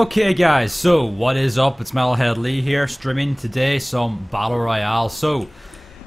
Okay guys, so what is up? It's Metalhead Lee here, streaming today some Battle Royale. So,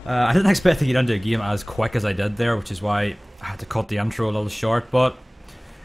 uh, I didn't expect to get into a game as quick as I did there, which is why I had to cut the intro a little short. But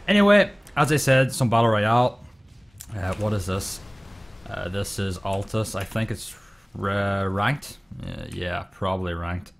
anyway, as I said, some Battle Royale. Uh, what is this? Uh, this is Altis. I think it's ranked. Yeah, yeah, probably ranked.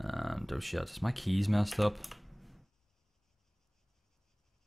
Oh shit, is my keys messed up?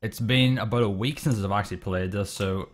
It's been about a week since I've actually played this, so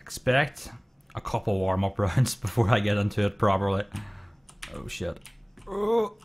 expect a couple warm-up rounds before I get into it properly. Oh shit. Oh,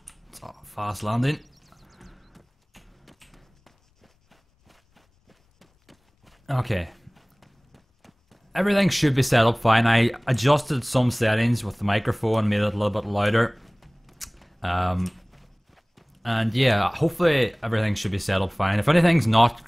fast landing. Okay. Everything should be set up fine. I adjusted some settings with the microphone, made it a little bit louder. Um, and yeah, hopefully everything should be set up fine. If anything's not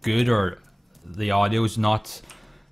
good or the audio's not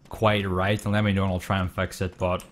quite right, then let me know and I'll try and fix it, but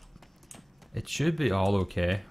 it should be all okay.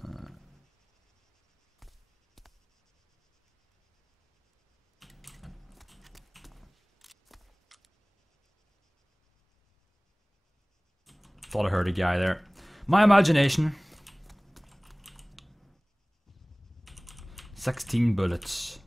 Uh, thought I heard a guy there. My imagination. 16 bullets.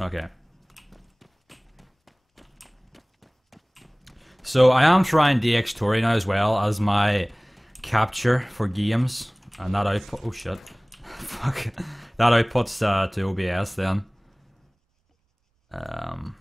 Okay. So I am trying DxTory now as well as my capture for games. And that output, oh shit. Fuck. That outputs uh, to OBS then. Um,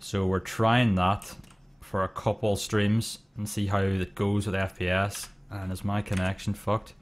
so we're trying that for a couple streams and see how it goes with FPS. And is my connection fucked?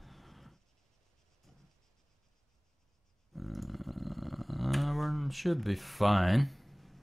Uh, we should be fine.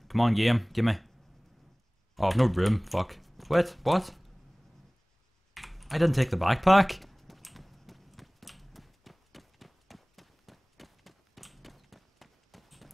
Come on, game, give me. Oh, I've no room. Fuck. Wait, what? I didn't take the backpack.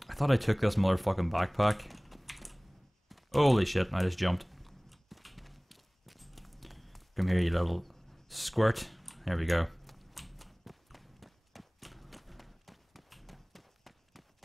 I thought I took this motherfucking backpack. Holy shit, I just jumped. Come here, you little Squirt. There we go.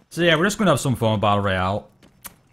So yeah, we're just going to have some fun Battle Royale.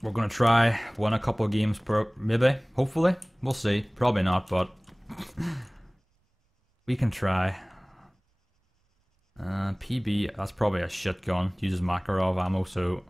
We're going to try win a couple of games per, maybe, hopefully. We'll see. Probably not, but we can try. Uh, PB, that's probably a shit gun. Uses Makarov ammo, so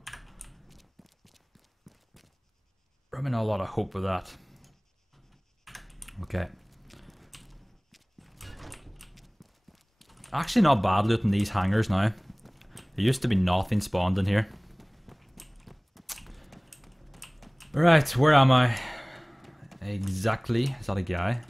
probably not a lot of hope with that. Okay. Actually not bad looting these hangars now. There used to be nothing spawned in here. Right, where am I? Exactly. Is that a guy?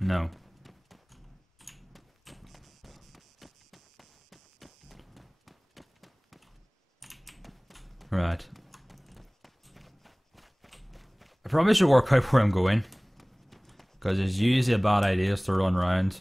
No. Right. I probably should work out where I'm going. Because it's usually a bad idea to run around.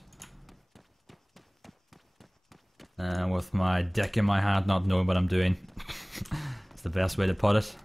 Uh, with my deck in my hand, not knowing what I'm doing. it's the best way to put it.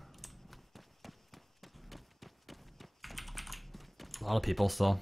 A lot of people still.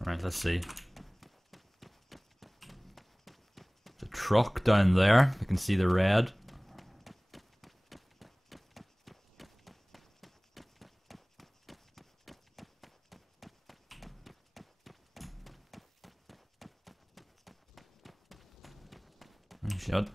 Alright, let's see. The truck down there, I can see the red. Shit.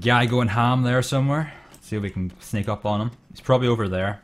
Guy going ham there somewhere. Let's see if we can sneak up on him. He's probably over there.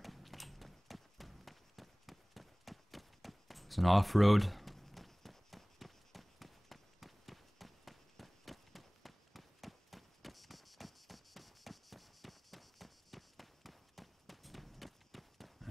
It's an off-road.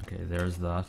Okay, there's that.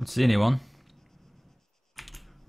Don't see anyone.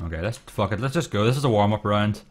Okay, let's fuck it. Let's just go. This is a warm-up round.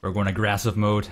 We're going aggressive mode.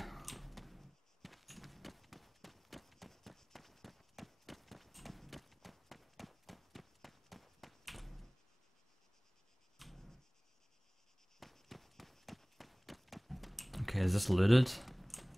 Okay, is this looted?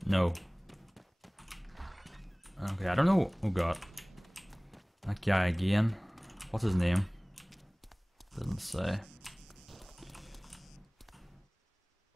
No. Okay, I don't know. Oh god. That guy again. What's his name? Doesn't say.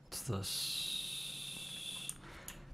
What's this?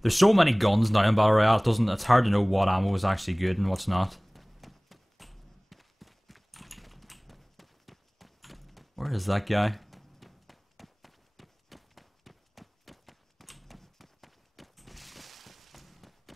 There's so many guns now in Battle Royale, it doesn't it's hard to know what ammo is actually good and what's not. Where is that guy?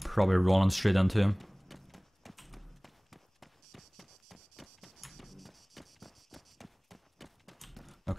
Probably running straight into him.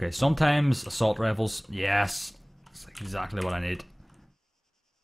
Okay, sometimes assault rifles, yes, that's exactly what I need.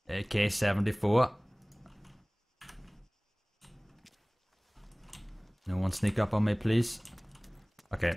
AK-74. No one sneak up on me, please. Okay.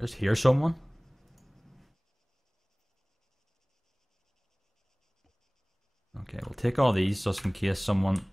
Just hear someone. Okay, we'll take all these just in case someone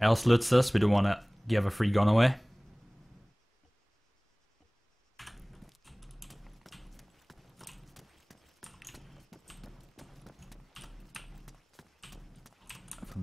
else loots this. We don't want to give a free gun away.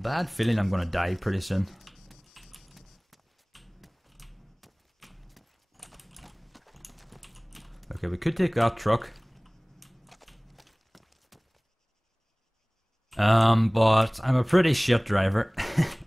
bad feeling I'm gonna die pretty soon. Okay, we could take that truck. Um, but I'm a pretty shit driver.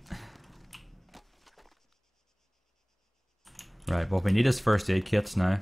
right, what we need his first aid kits now.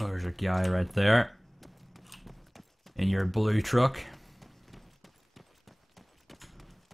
Oh, there's a guy right there. In your blue truck.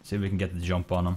See if we can get the jump on him.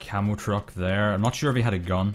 Camo truck there. I'm not sure if he had a gun.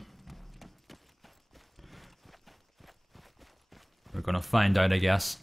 We're gonna find out, I guess.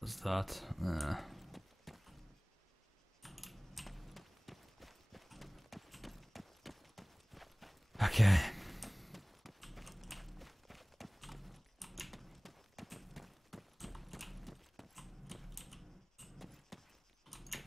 What's that? Uh. Okay.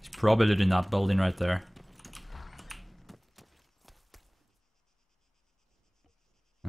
He's probably in that building right there.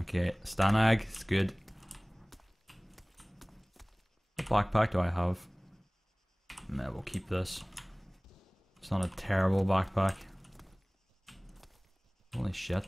Okay, Stanag, it's good. What backpack do I have? Nah, we'll keep this. It's not a terrible backpack. Holy shit.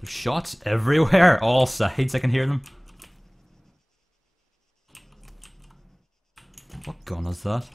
There's shots everywhere, all sides, I can hear them. What gun is that?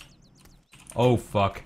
Oh fuck.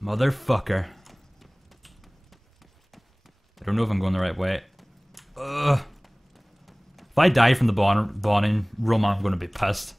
Motherfucker. I don't know if I'm going the right way. Ugh. If I die from the bon boning room, I'm going to be pissed.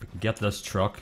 we can get this truck.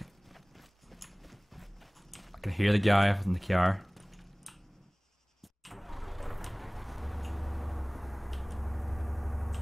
I can hear the guy in the car.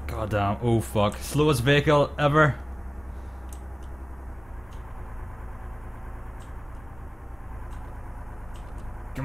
God damn. Oh fuck. Slowest vehicle ever.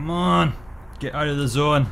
Come on. Get out of the zone.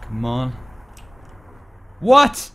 Come on. What?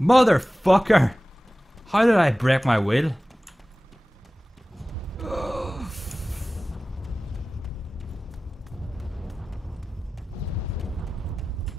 Motherfucker. How did I break my wheel?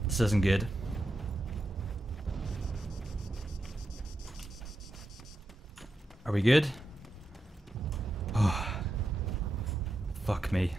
This isn't good. Are we good? Oh. Fuck me.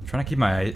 I'm trying to keep my eye...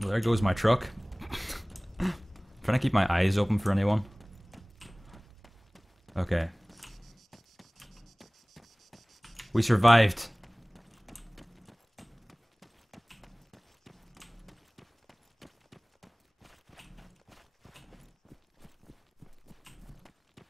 Well, there goes my truck. trying to keep my eyes open for anyone. Okay. We survived.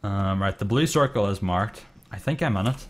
Um, right, the blue circle is marked. I think I'm in it.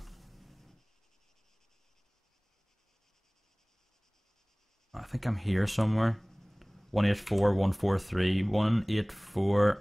I think I'm here somewhere. 184, 143, 184.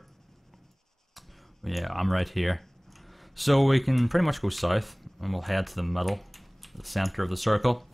Yeah, I'm right here. So we can pretty much go south and we'll head to the middle, the center of the circle.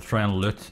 We'll try and loot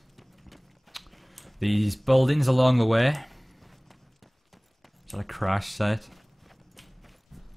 these buildings along the way. Is that a crash site?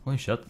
Holy shit.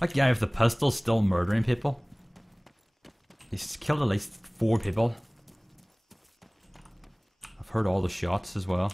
That guy with the pistol still murdering people. He's killed at least four people. I've heard all the shots as well.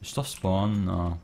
Does stuff spawn? No.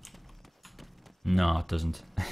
No, it doesn't.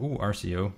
Oh, RCO.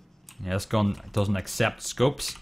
Yeah, this gun doesn't accept scopes.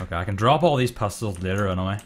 Okay, I can drop all these pistols later anyway.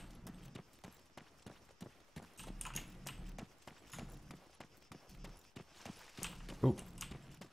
Oh,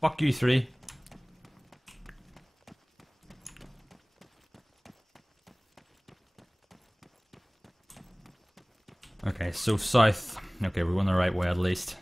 fuck you three. Okay, so south. Okay, we're going the right way at least.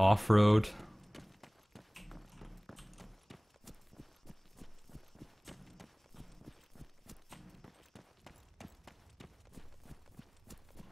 Off-road.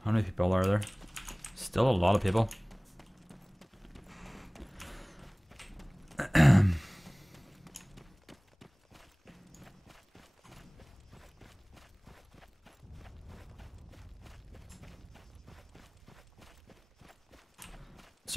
How many people are there? Still a lot of people.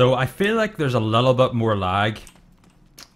So I feel like there's a little bit more lag,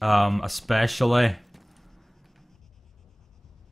um, especially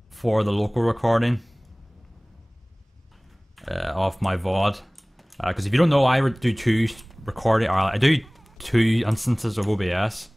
for the local recording uh, of my VOD. Because uh, if you don't know, I do two recording, or I do two instances of OBS.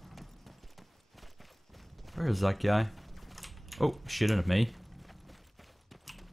Where is that guy? Oh, shooting at me.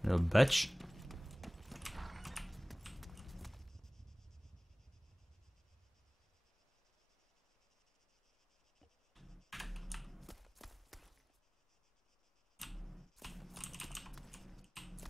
Little bitch.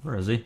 Where is he?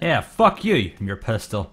Yeah, fuck you and your pistol.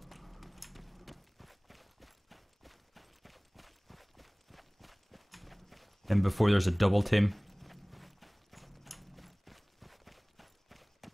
And before there's a double team.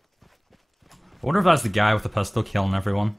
I wonder if that's the guy with the pistol killing everyone.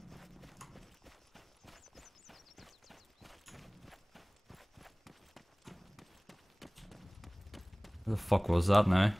The fuck was that now?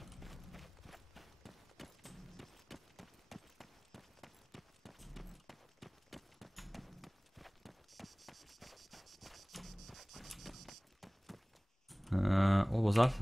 Uh, what was that?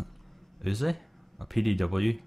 Uzi? A PDW?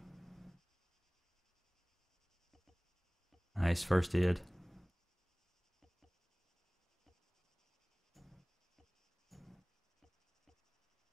Nice, first aid.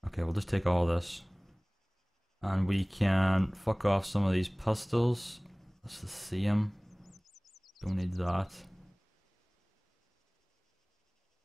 Okay, we'll just take all this. And we can fuck off some of these pistols. That's the same. Don't need that.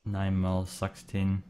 9 mil 16.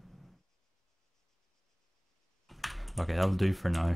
Okay, that'll do for now.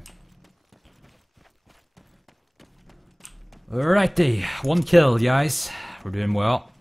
Alrighty, one kill, guys. We're doing well.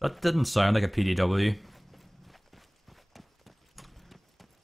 That didn't sound like a PDW.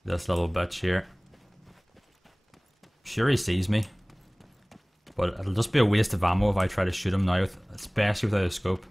This little bitch here. Sure he sees me. But it'll just be a waste of ammo if I try to shoot him now, especially without a scope.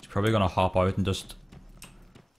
He's probably gonna hop out and just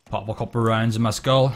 pop a couple rounds in my skull.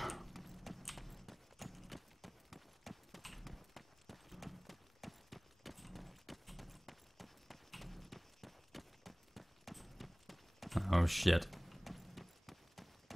Oh shit.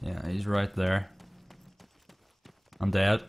Yeah, he's right there. I'm dead.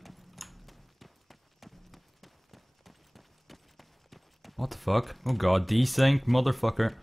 What the fuck? Oh god, desync, motherfucker.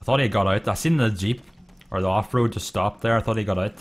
I thought he got out. I seen the jeep or the off-road just stopped there. I thought he got out.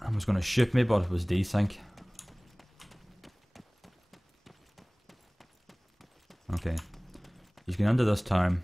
I was gonna shoot me, but it was desync. Okay. He's getting into this time.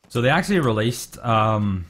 so they actually released um,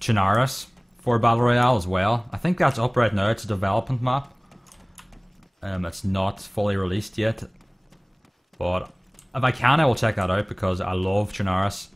Chernarus for Battle Royale as well. I think that's up right now. It's a development map. Um, it's not fully released yet. But if I can, I will check that out because I love Chernarus.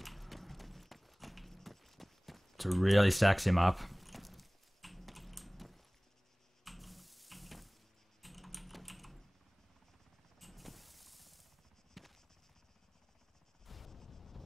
It's really really him up.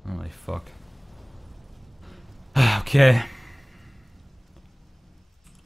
Holy fuck. okay.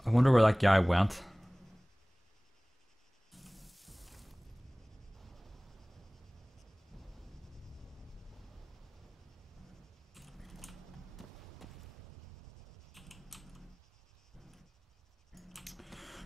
I wonder where that guy went.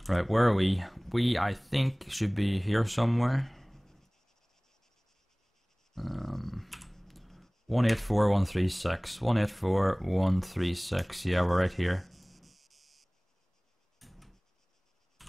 Right, where are we? We, I think, should be here somewhere. Um, 184136. 184136. Yeah, we're right here.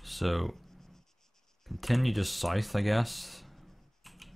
So, continue just south, I guess.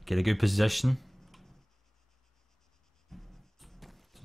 Get a good position.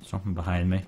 Something behind me.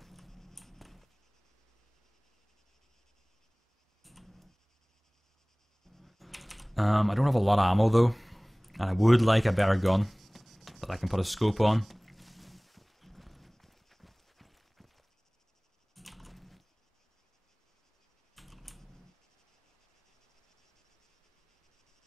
Um, I don't have a lot of ammo though. And I would like a better gun that I can put a scope on.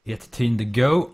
Eighteen to go.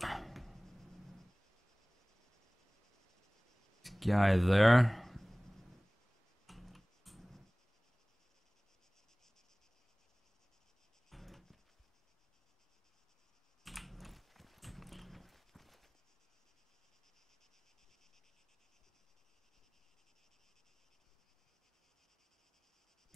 This guy there.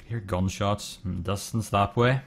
Hear gunshots the distance that way.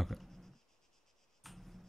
Okay.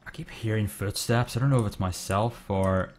I keep hearing footsteps. I don't know if it's myself or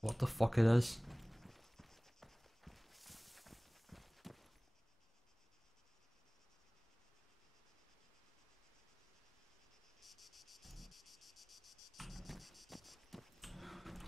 what the fuck it is.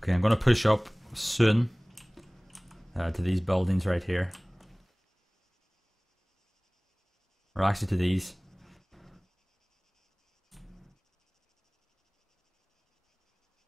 Okay, I'm gonna push up soon uh, to these buildings right here. Or actually to these.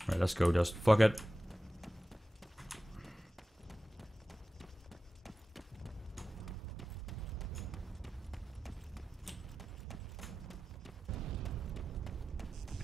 Right, let's go, just fuck it.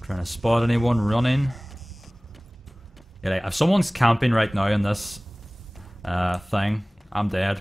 Trying to spot anyone running. Yeah, like, if someone's camping right now in this uh, thing, I'm dead.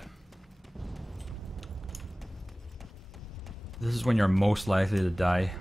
This is when you're most likely to die.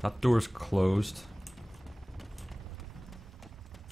That door's closed.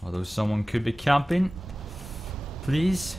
Although someone could be camping. Please.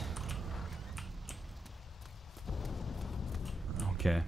Okay.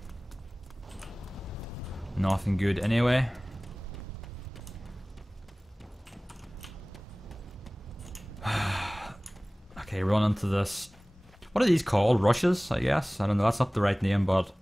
Nothing good anyway. Okay, run into this. What are these called? Rushes, I guess? I don't know, that's not the right name, but...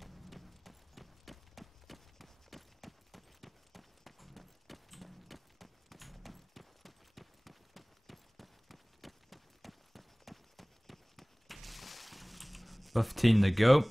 Fifteen to go.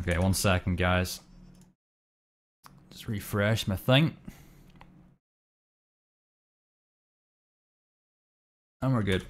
Okay, one second, guys just refresh my thing. And we're good.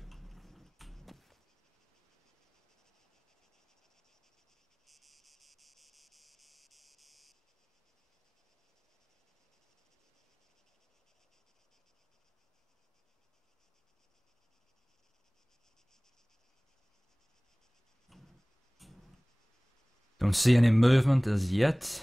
Don't see any movement as yet.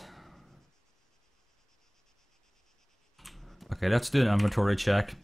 Okay, let's do an inventory check.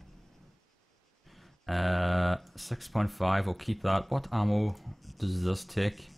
Uh, 6.5, we'll keep that. What ammo does this take?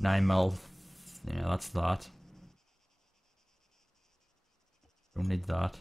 9 mil. Yeah, that's that. Don't need that.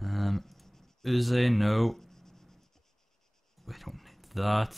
Um, Uzi, no. We don't need that.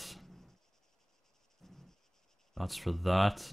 That's for that.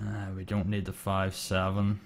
Uh, we don't need the 5-7.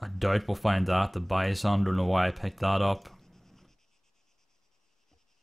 I doubt we'll find that. The Bison, don't know why I picked that up.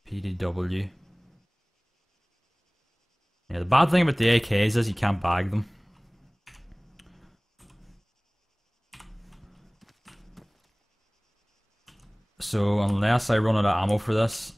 PDW. Yeah, the bad thing about the AKs is you can't bag them. So unless I run out of ammo for this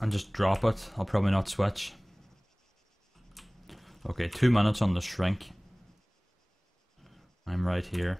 and just drop it, I'll probably not switch. Okay, two minutes on the shrink. I'm right here.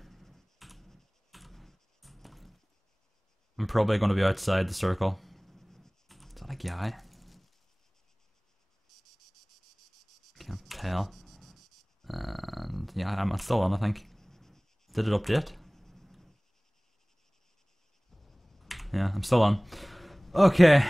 I'm probably going to be outside the circle. Is that a guy? Can't tell. And yeah, I'm still on, I think. Did it update? Yeah, I'm still on. Okay.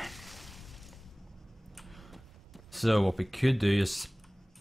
So what we could do is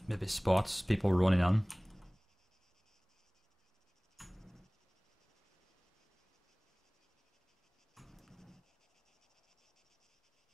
maybe spot people running in.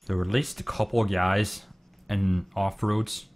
There were at least a couple of guys in off-roads.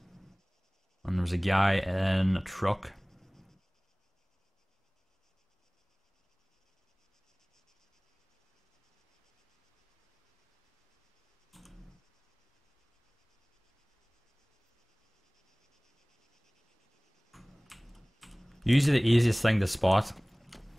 And there was a guy in a truck. Usually the easiest thing to spot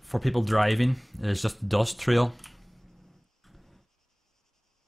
for people driving is just dust trail.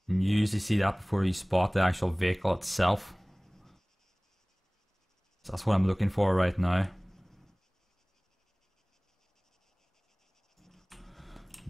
And You usually see that before you spot the actual vehicle itself. So that's what I'm looking for right now.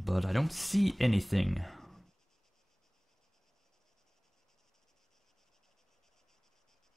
But I don't see anything.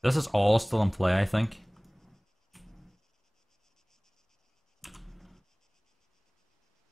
This is all still in play, I think.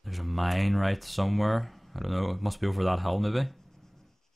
There's a mine right somewhere. I don't know, it must be over that hill maybe.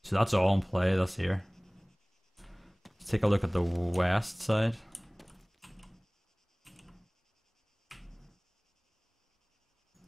So that's all in play, that's here. Let's take a look at the west side.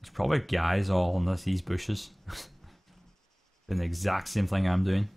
There's probably guys all in this, these bushes. doing the exact same thing I'm doing.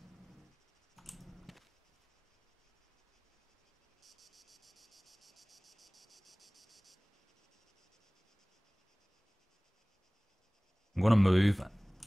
I'm gonna move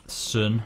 soon.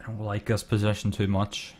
I don't like this position too much.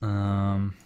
Um,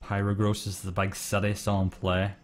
Pyrgos is the big city still in play.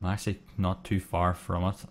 I'm actually not too far from it.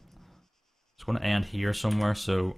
It's going to end here somewhere, so...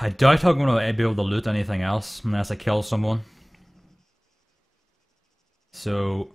I doubt I'm going to be able to loot anything else unless I kill someone. So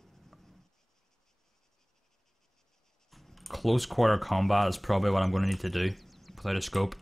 close quarter combat is probably what I'm going to need to do without a scope.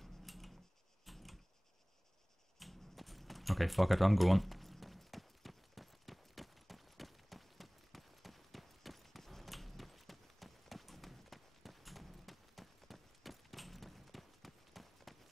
Okay, fuck it, I'm going.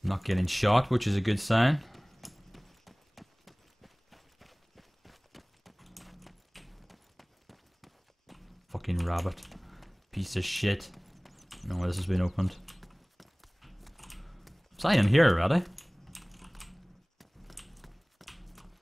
Not getting shot, which is a good sign. Fucking rabbit. Piece of shit. No, this has been opened. Was I in here already?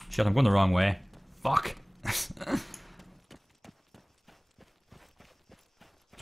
Shit, I'm going the wrong way. Fuck! That's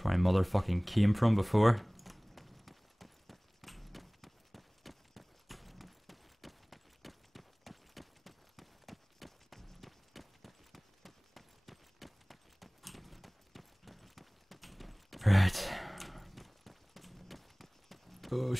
where my motherfucking came from before.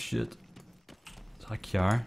shit. Is that Kiar?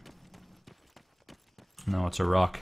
No, it's a rock.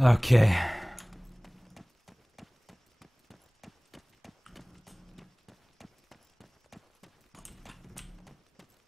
Okay.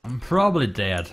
I'm probably dead.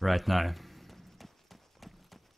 Right now.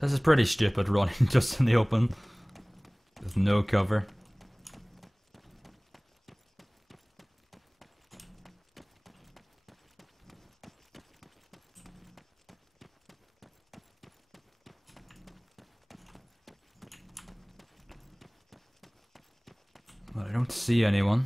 This is pretty stupid running just in the open. With no cover. See anyone.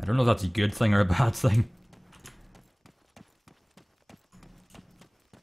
I don't know if that's a good thing or a bad thing.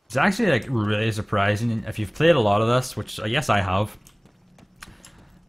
It's actually like really surprising if you've played a lot of this, which I guess I have.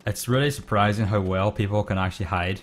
It's really surprising how well people can actually hide.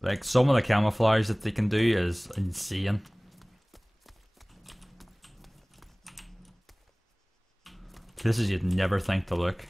Like some of the camouflage that they can do is insane. Places you'd never think to look.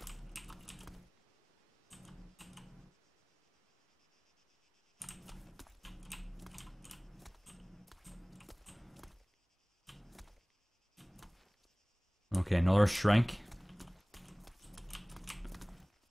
Okay, another shrink.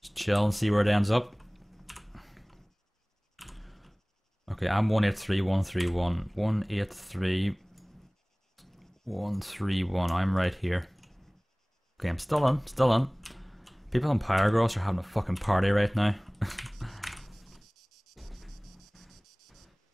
Just chill and see where it ends up. Okay, I'm 183131. 183 131. I'm right here. Okay, I'm still on, still on. People in Pyrgos are having a fucking party right now.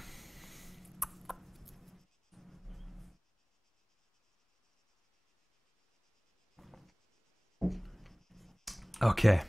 okay.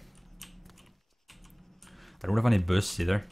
I don't have any boosts either.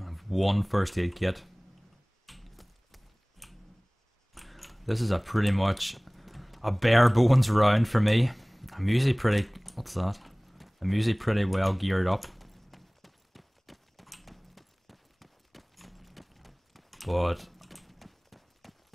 I have one first aid kit. This is a pretty much a bare bones round for me. I'm usually pretty... What's that? I'm usually pretty well geared up. But...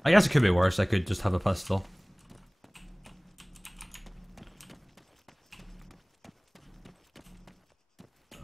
I guess it could be worse. I could just have a pistol.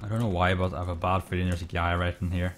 I don't know why, but I have a bad feeling there's a guy right in here.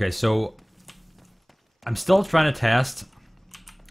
Okay, so I'm still trying to test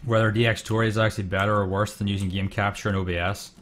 whether DxTory is actually better or worse than using game capture and OBS.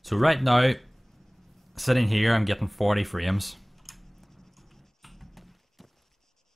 So right now, sitting here, I'm getting 40 frames.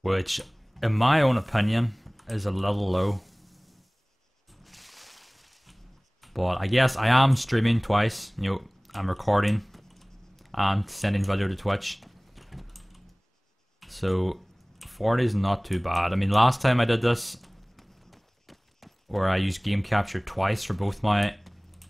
Which, in my own opinion, is a little low. But I guess I am streaming twice. You know, I'm recording and sending video to Twitch. So 40 is not too bad. I mean, last time I did this, where I used game capture twice for both my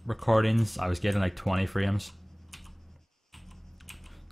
recordings, I was getting like 20 frames.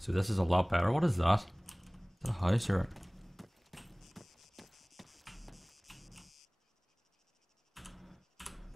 So this is a lot better. What is that? Is that a house or...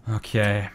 Okay,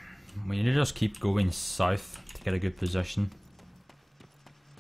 we need to just keep going south to get a good position.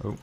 Oh.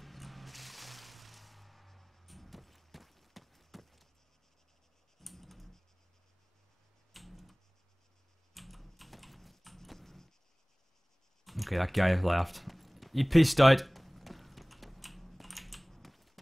Okay, that guy left. He pissed out.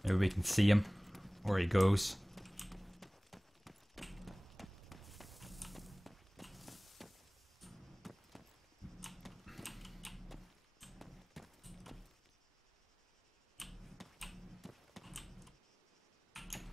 Maybe we can see him. Where he goes.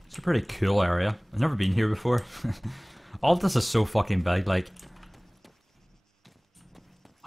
It's a pretty cool area. I've never been here before. All this is so fucking big, like...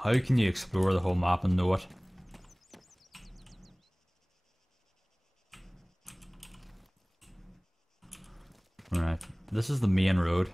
How can you explore the whole map and know it? Right, this is the main road.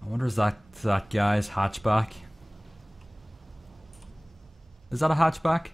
I wonder is that that guy's hatchback? Is that a hatchback?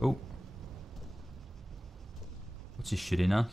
Oh. What's he shitty at?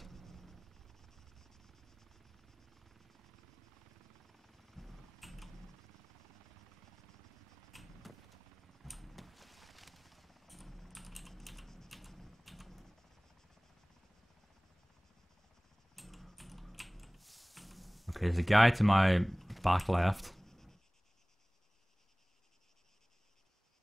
Okay, there's a guy to my back left.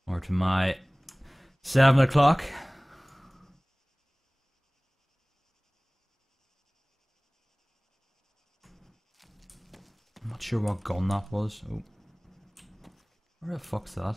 Or to my 7 o'clock. I'm not sure what gun that was. Oh. Where the fuck's that?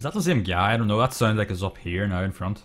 Is that the same guy? I don't know. That sounds like it's up here now in front.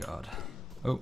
God. Oh.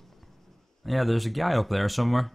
Yeah, there's a guy up there somewhere.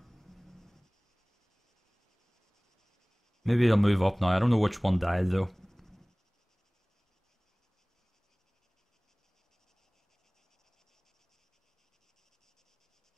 Maybe he'll move up now. I don't know which one died though.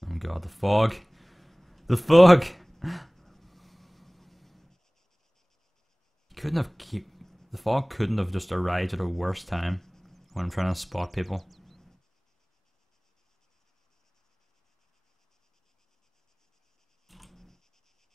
Oh god, the fog. The fog! Couldn't have keep the fog couldn't have just arrived at a worse time when I'm trying to spot people.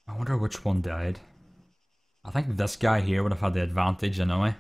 I wonder which one died. I think this guy here would have had the advantage anyway.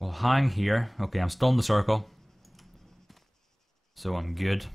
We'll hang here. Okay, I'm still in the circle. So I'm good.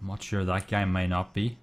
I'm not sure that guy may not be.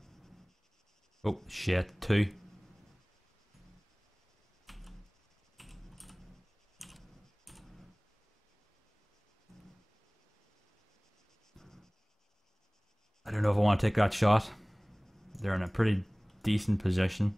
Oh, shit, two. I don't know if I want to take that shot. They're in a pretty decent position.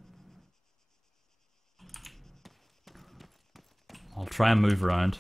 I'll try and move around.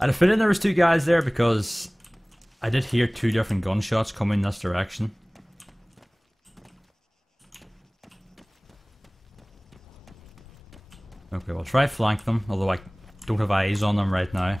I had a feeling there was two guys there because I did hear two different gunshots coming this direction. Okay, we'll try flank them, although I don't have eyes on them right now.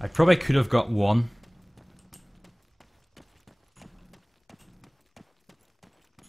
I probably could have got one.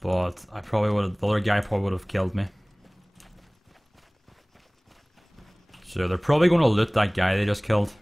But I probably would have, the other guy probably would have killed me. So they're probably going to loot that guy they just killed.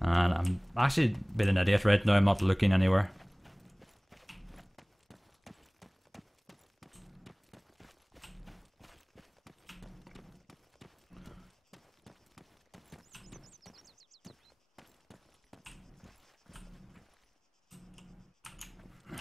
And I'm actually being an idiot right now, I'm not looking anywhere.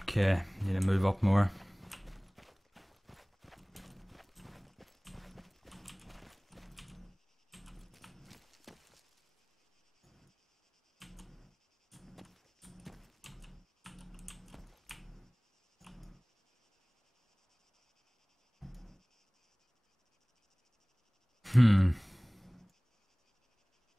Okay, need to move up more.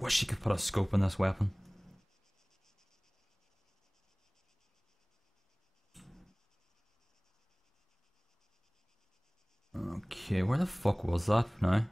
Wish you could put a scope on this weapon. Okay, where the fuck was that now?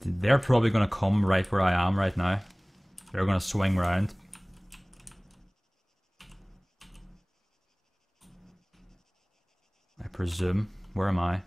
They're probably gonna come right where I am right now. They're gonna swing round. Presume. Where am I?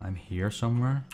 I'm here somewhere.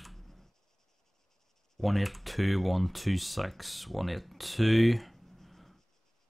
182, 126, 182,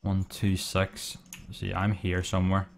126. See, I'm here somewhere.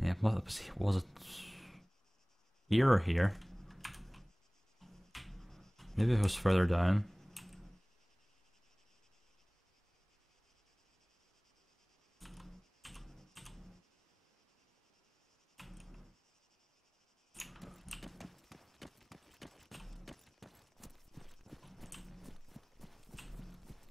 Yeah, was it here or here? Maybe it was further down.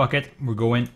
Fuck it, we're going.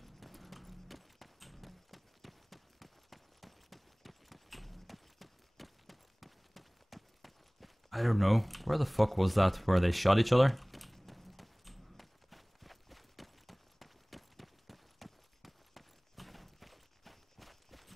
I don't know. Where the fuck was that? Where they shot each other?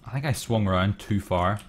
I think I swung around too far.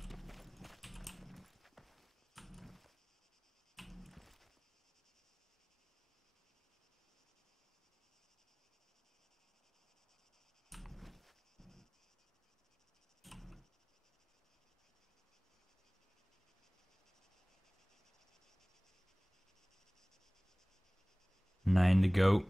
Go.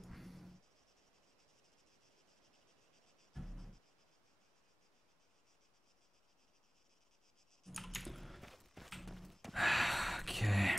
Okay.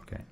Okay.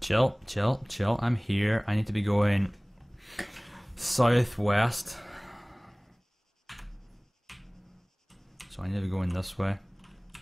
Chill, chill, chill. I'm here. I need to be going southwest. So I need to be going this way.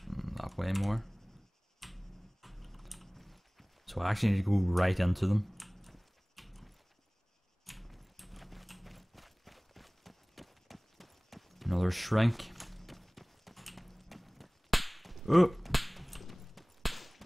Mm, That way more. So I actually need to go right into them. Another shrink. Oh.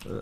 Uh.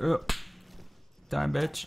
Oh. Damn bitch.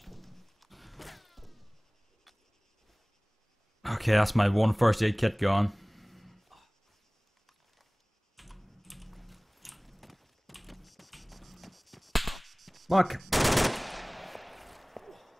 Okay, that's my one first aid kit gone. Fuck.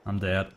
I'm dead.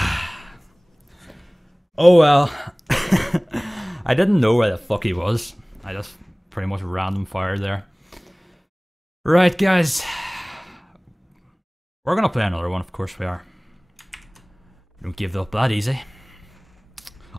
oh well. I didn't know where the fuck he was. I just pretty much random fire there. Right, guys. We're gonna play another one, of course we are. Don't give up that easy.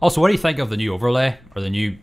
Also, what do you think of the new overlay, or the new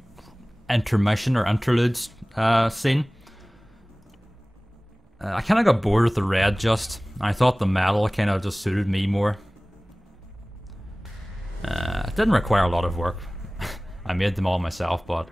intermission or interludes uh, scene? Uh, I kind of got bored with the red just. I thought the metal kind of just suited me more. Uh, it didn't require a lot of work. I made them all myself, but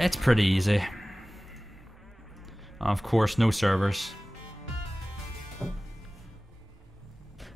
it's pretty easy. Of course, no servers.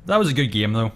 That was a good game though.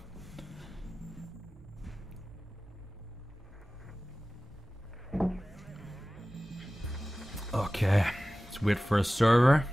Okay, let's wait for a server.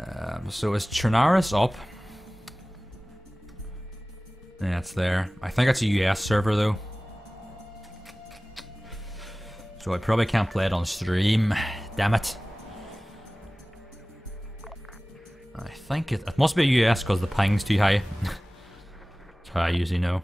Um, so is Chernarus up? Yeah, it's there. I think it's a US server though. So I probably can't play it on stream. Damn it. I think it, it must be a US because the ping's too high. That's how I usually know.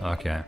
Okay.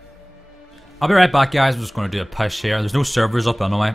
I'll be right back guys, I'm just going to do a push here. There's no servers up anyway.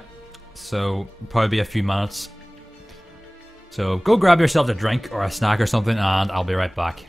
So, probably be a few minutes. So, go grab yourself a drink or a snack or something and I'll be right back.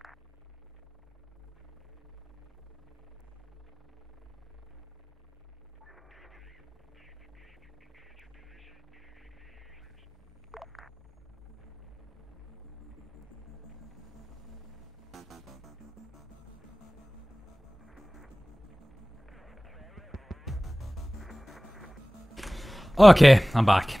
Okay, I'm back.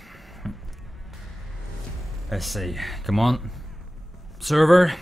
Let's see. Come on. Server.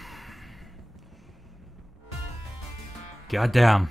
Goddamn.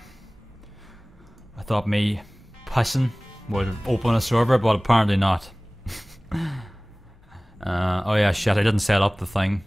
I thought me pissing would open a server, but apparently not. uh, oh yeah, shit, I didn't set up the thing.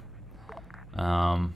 Um,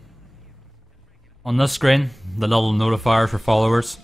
on this screen, the little notifier for followers.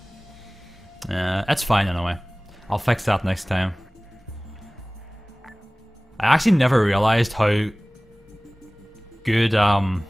Uh, it's fine anyway. I'll fix that next time. I actually never realized how good, um,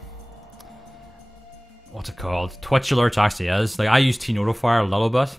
what's it called? Twitch alerts actually is. Like, I use T-Notifier a little bit,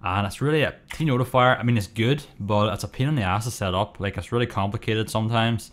and it's really, a T-Notifier, I mean, it's good, but it's a pain in the ass to set up. Like, it's really complicated sometimes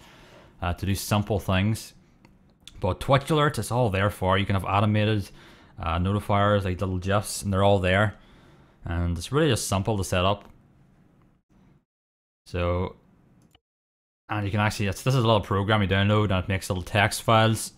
uh, to do simple things. But Twitch alerts, it's all there for. You can have automated uh, notifiers, like little GIFs, and they're all there. And it's really just simple to set up. So, and you can actually, this is a little program you download and it makes little text files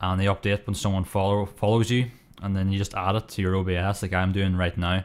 and they update when someone follow follows you, and then you just add it to your OBS like I'm doing right now.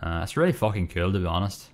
Uh, it's really fucking cool to be honest.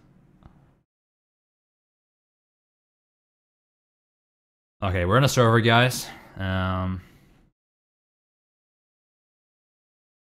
Okay, we're in a server, guys. Um,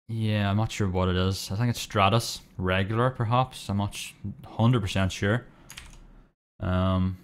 yeah, I'm not sure what it is. I think it's Stratis regular, perhaps. I'm not 100% sure. Um,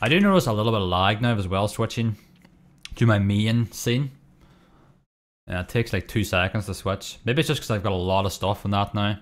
I do notice a little bit of lag now as well, switching to my main scene. Yeah, it takes like two seconds to switch. Maybe it's just because I've got a lot of stuff in that now.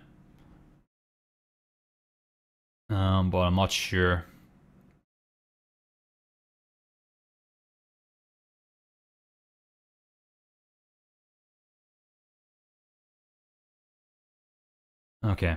Um, but I'm not sure. Okay.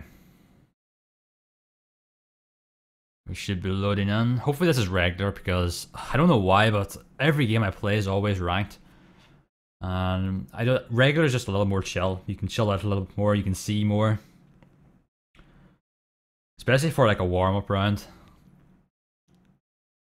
We should be loading in. Hopefully this is regular because I don't know why, but every game I play is always ranked. And I do regular is just a little more chill. You can chill out a little more, you can see more. Especially for like a warm-up round.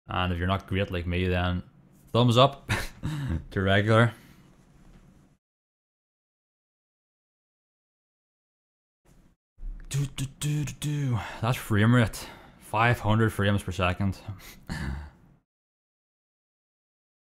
And if you're not great like me, then thumbs up to regular. Do, do, do, do, do. That's frame rate. 500 frames per second.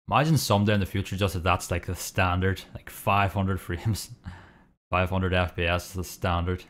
Imagine someday in the future just that that's like the standard, like 500 frames. 500 FPS is the standard.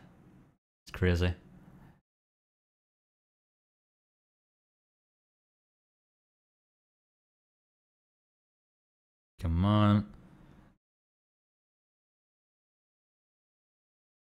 It's crazy. Come on.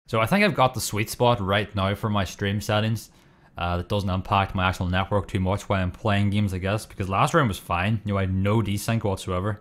So I think I've got the sweet spot right now for my stream settings uh, that doesn't impact my actual network too much while I'm playing games, I guess. Because last round was fine. You know, I had no desync whatsoever.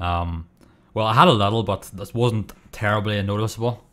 Um, well, I had a little, but this wasn't terribly noticeable.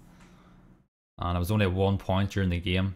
And I was only at one point during the game.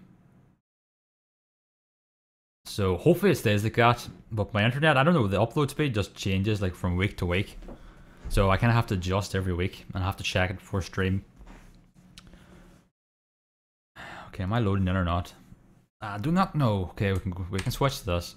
So hopefully it stays like that. But my internet, I don't know, the upload speed just changes like from week to week. So I kind of have to adjust every week and I have to check it before stream. Okay, am I loading in or not? I do not know. Okay, we can we can switch to this.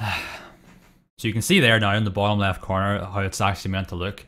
so you can see there now in the bottom left corner how it's actually meant to look.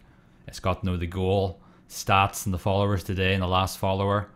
It's got you know, the goal, stats, and the followers today, and the last follower.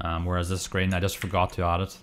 Um, whereas this screen, I just forgot to add it.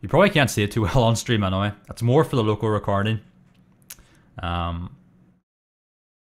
You probably can't see it too well on stream anyway. That's more for the local recording. Um,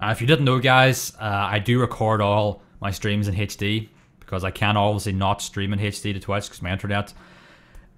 if you didn't know, guys, uh, I do record all my streams in HD because I can't obviously not stream in HD to Twitch because my internet,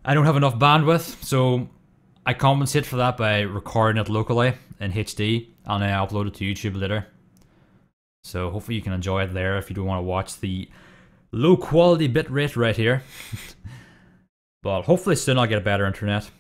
I don't have enough bandwidth. So I compensate for that by recording it locally in HD and I upload it to YouTube later. So hopefully you can enjoy it there if you don't want to watch the low quality bitrate right here. but hopefully soon I'll get a better internet.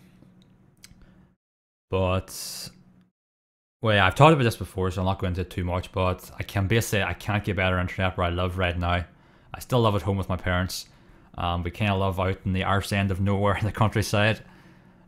But well, yeah, I've talked about this before, so I'm not going into it too much. But I can basically I can't get better internet where I live right now. I still live at home with my parents. Um, we kind of live out in the arse end of nowhere in the countryside.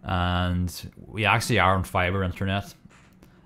And we actually are on fibre internet.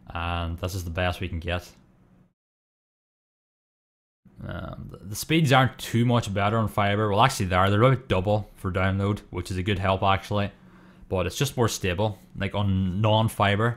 And this is the best we can get. Um, the speeds aren't too much better on fibre. Well, actually, they are. They're about double for download, which is a good help, actually. But it's just more stable. Like on non fibre,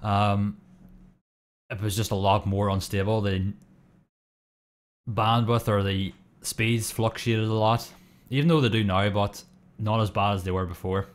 um, it was just a lot more unstable. The bandwidth or the speeds fluctuated a lot. Even though they do now, but not as bad as they were before.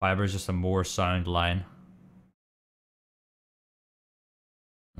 Fiber is just a more sound line.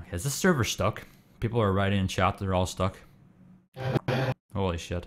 Okay, is this server stuck? People are writing in chat, they're all stuck. Holy shit.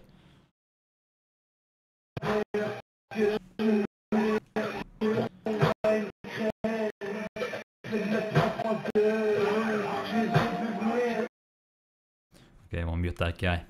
Okay, we'll mute that guy.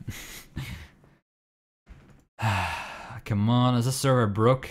Come on, is this server broke?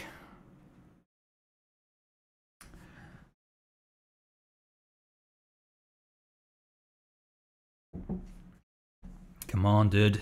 Come on, dude.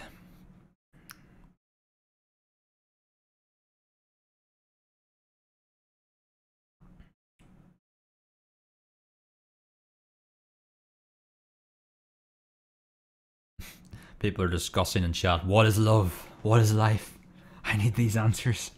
People are discussing in chat, what is love? What is life? I need these answers.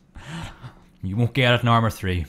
You won't get it in Arma 3.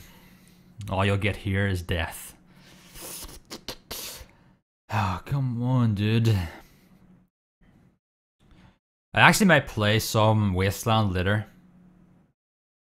All you'll get here is death. Oh, come on, dude. I actually might play some Wasteland later.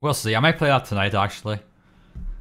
We'll see. I might play that tonight, actually.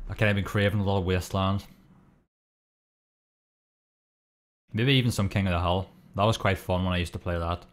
I kind of been craving a lot of Wasteland. Maybe even some King of the Hill. That was quite fun when I used to play that.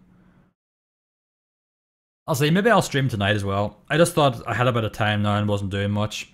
I'll see, maybe I'll stream tonight as well. I just thought I had a bit of time now and wasn't doing much.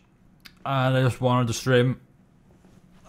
And I just wanted to stream.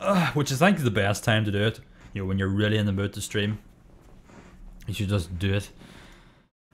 Uh, which is, I think, the best time to do it. You know, when you're really in the mood to stream. You should just do it.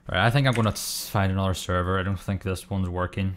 Alright, I think I'm gonna find another server. I don't think this one's working.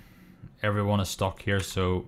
Everyone is stuck here, so...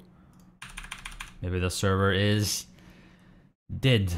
Maybe the server is... Dead.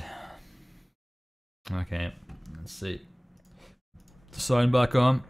Okay, let's see. The sound back on.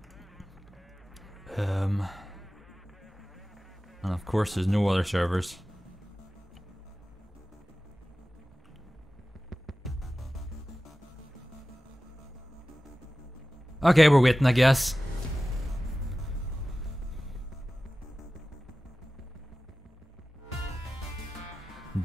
Um, and of course there's no other servers. Okay, we're waiting I guess.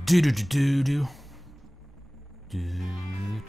Do do do do do. Do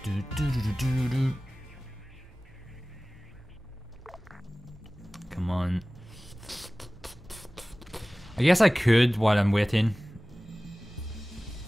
do do do do do. Come on. I guess I could while I'm waiting.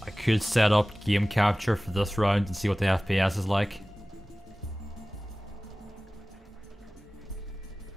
I could set up game capture for this round and see what the FPS is like.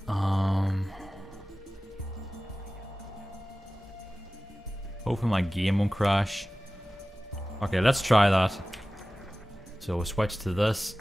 Um. Hoping my game won't crash. Okay, let's try that. So we'll switch to this.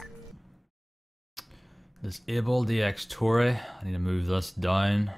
This Disable DxTory. I need to move this down.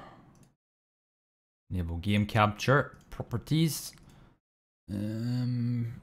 Enable game capture. Properties. Um,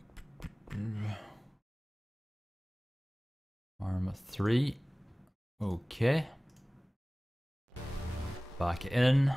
Arma 3. Okay. Back in.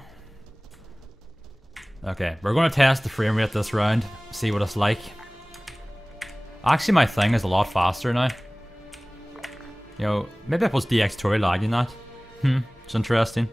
Okay, we're going to test the frame rate this round. See what it's like. Actually, my thing is a lot faster now. You know, maybe I was DxTory lagging that. Hmm, it's interesting.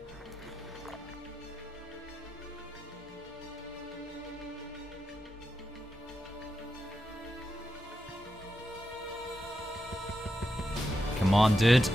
On, dude.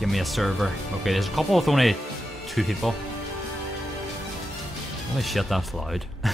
Give me a server. Okay, there's a couple with only two people. Holy shit, that's loud.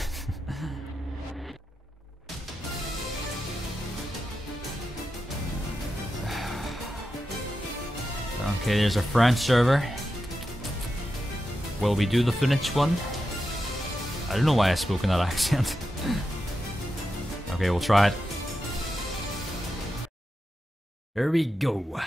okay, there's a French server. Will we do the Finnish one? I don't know why I spoke in that accent. okay, we'll try it. Here we go.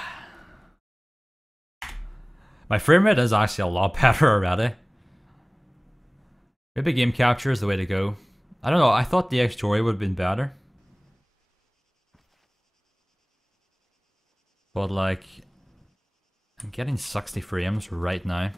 My frame rate is actually a lot better already. Maybe game capture is the way to go. I don't know, I thought the Torre would have been better. But like, I'm getting 60 frames right now.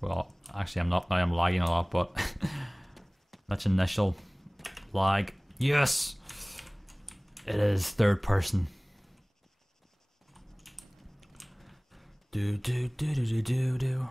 Well, actually I'm not I'm lagging a lot, but that's initial lag. Yes! It is third person. Do do do do do do do.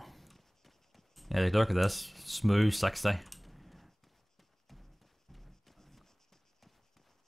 Yeah, look at this. Smooth 60.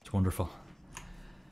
It's wonderful.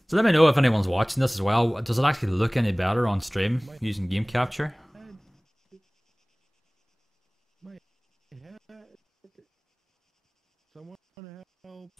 So let me know if anyone's watching this as well. Does it actually look any better on stream using game capture? Help.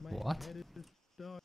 My What? head is stuck.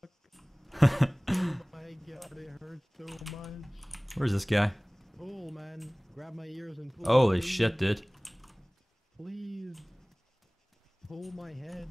oh my god, it hurts so much. Where's this guy? Pull, man. Grab my ears and pull. Holy please. shit, dude. Please. Pull my head.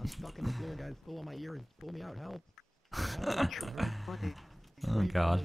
I'm stuck in the floor, guys. Pull on my ears. Pull me out. Help. Help. Oh god.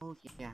Oh yeah.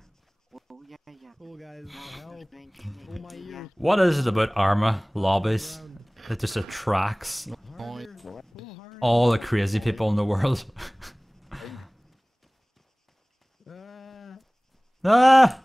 Oh yeah, yeah. Pull, guys. Help. explain to Pull me, my yeah. ears. What is it about Arma lobbies that just attracts Harder. Pull harder. all the crazy people in the world? Ah. ah!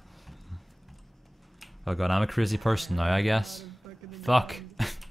Oh god, I'm a crazy person now, I guess. God, I'm stuck in the Fuck.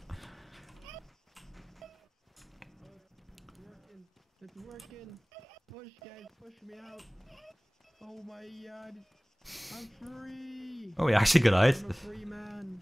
It's working. Push, guys. Push me out. Oh my god. Oh, we actually got out. I'm a free man.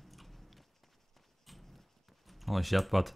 Holy shit, but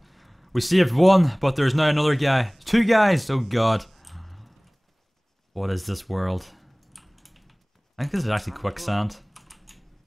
we saved one, but there's now another guy. Two guys! Oh god. What is this world? I think this is actually quicksand.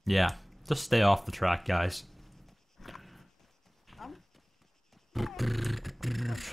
Yeah, just stay off the track, guys.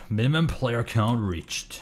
Minimum player count reached.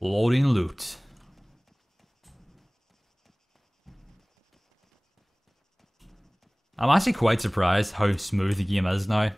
Loading loot. I'm actually quite surprised how smooth the game is now.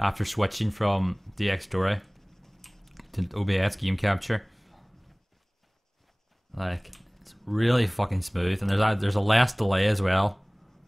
After switching from DxTory to OBS game capture. Like, it's really fucking smooth. And there's a, there's a less delay as well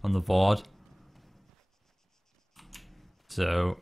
on the VOD. So,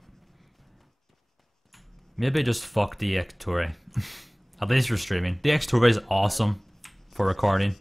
maybe just fuck DxTory. At least for streaming. DxTory is awesome for recording.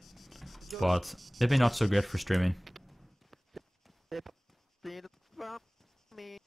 But maybe not so great for streaming. Did about me.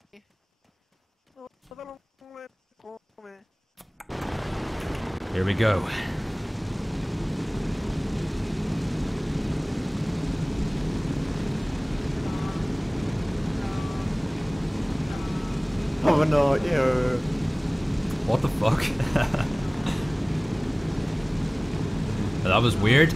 But I don't wanna call me. Here we go. Oh no, ew. What the fuck? that was weird.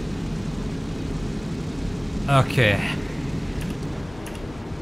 Okay.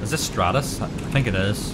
Is this Stratis? I think it is.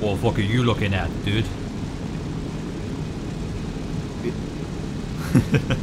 What the fuck are you looking at, dude?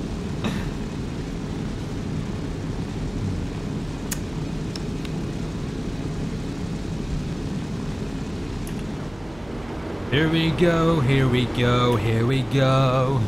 Here we go, here we go, here we go.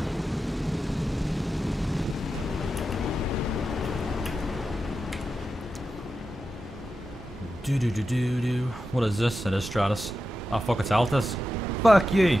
Do do do do do. What is this? It is Stratis. Oh fuck, it's Altis. Fuck you.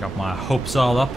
Got my hopes all up.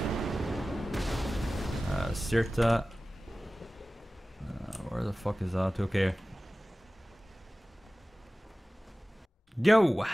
Uh, Syrta. Uh, where the fuck is that? Okay. Go!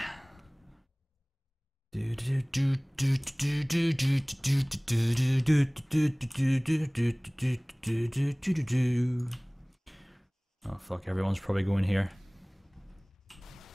Oh fuck, everyone's probably going here.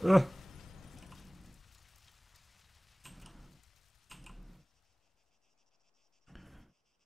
Ugh.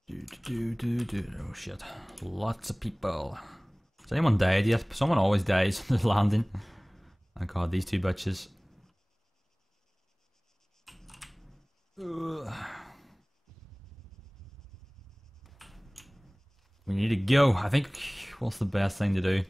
Oh shit. Lots of people. Has anyone died yet? Someone always dies on the landing. Oh god, these two bitches. We need to go. I think what's the best thing to do?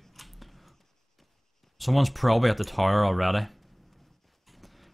Someone's probably at the tower already.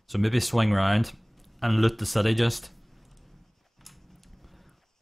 So maybe swing round and loot the city just.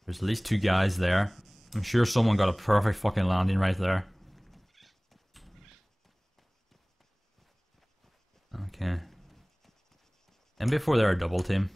There's at least two guys there. I'm sure someone got a perfect fucking landing right there. Okay. And before they're a double team.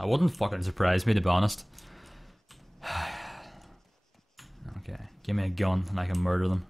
I wouldn't fucking surprise me to be honest. okay, give me a gun and I can murder them.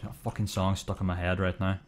That fucking song stuck in my head right now.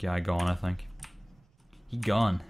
Guy gone, I think. He gone.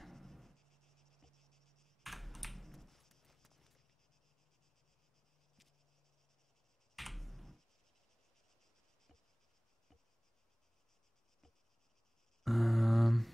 Um.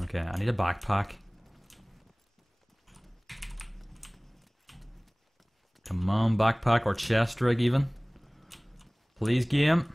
Okay, I need a backpack. Come on, backpack or chest rig even. Please, game.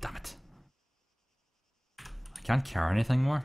Damn it. I can't carry anything more.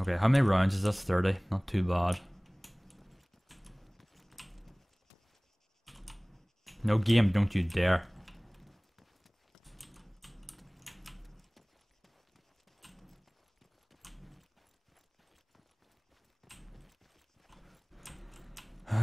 Okay, how many rounds is this? 30. Not too bad. No game, don't you dare.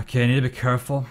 Okay, I need to be careful.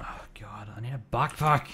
Oh god, I need a backpack.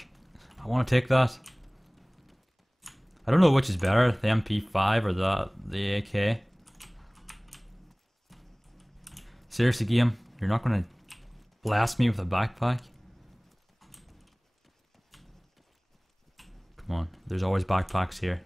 I want to take that. I don't know which is better, the MP5 or the the AK. Seriously, game, you're not gonna blast me with a backpack? Come on, there's always backpacks here.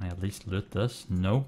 Can I at least loot this? No.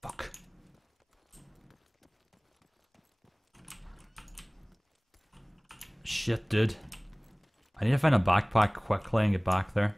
Fuck. Shit, dude. I need to find a backpack quickly and get back there.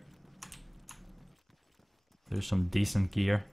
There's some decent gear.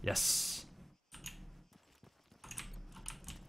Yes.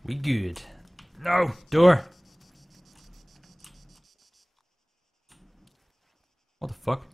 We good. No! Door! What the fuck?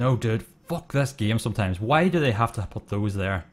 No, dude. Fuck this game sometimes. Why do they have to put those there?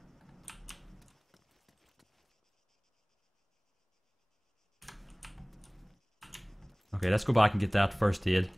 Okay, let's go back and get that first aid.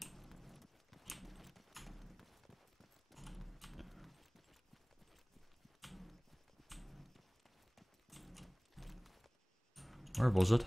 Where was it?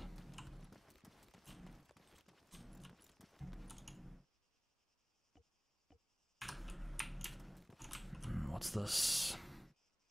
Hmm, What's this?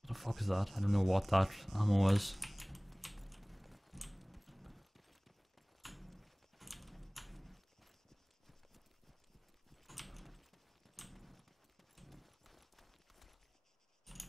What the fuck that? I don't know what that ammo is.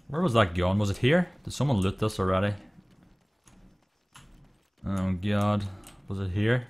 Where was that gun? Was it here? Did someone loot this already? Oh god. Was it here?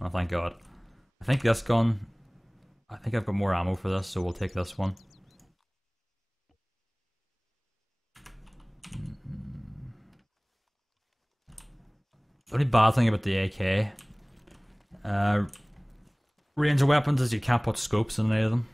Oh thank god. I think this gun... I think I've got more ammo for this, so we'll take this one. The only bad thing about the AK... Uh, ranger weapons is you can't put scopes in any of them.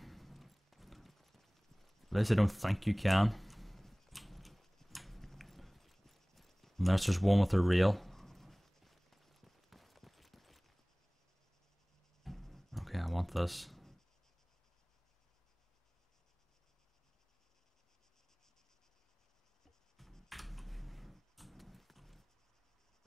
At least I don't think you can. Unless there's one with a rail. Okay, I want this.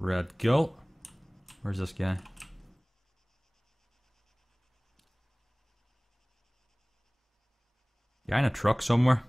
Red goat. Where's this guy? Guy in a truck somewhere.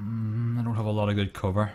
Mm, I don't have a lot of good cover.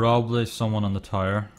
Probably someone on the tower.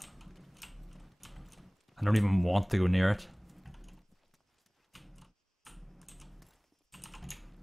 I don't even want to go near it.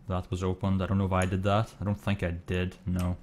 That was opened. I don't know if I did that. I don't think I did. No.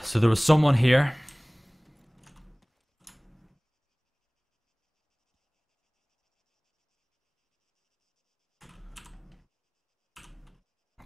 So there was someone here.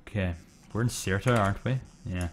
Okay. We're in Syrta, aren't we? Yeah.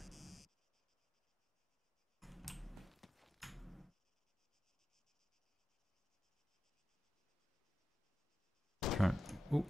Ooh.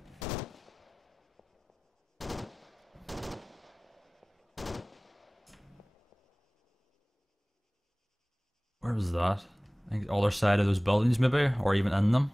Where was that? I think the other side of those buildings maybe, or even in them.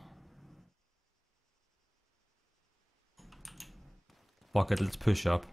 Fuck it, let's push up.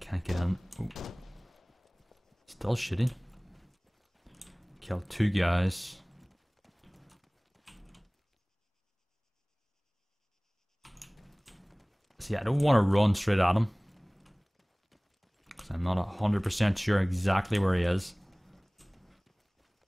Can't get in. Ooh. Still shooting. Killed two guys. See, I don't want to run straight at him. Because I'm not 100% sure exactly where he is.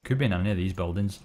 Could be in any of these buildings.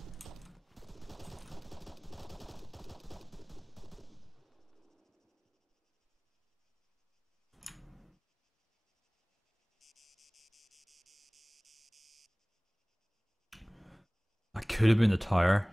Could have been the tire.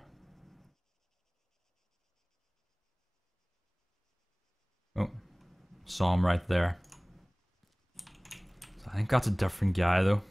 Oh, saw him right there. I think that's a different guy though.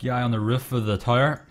Guy on the roof of the tower.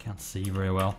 Can't see very well.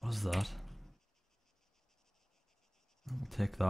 What was that?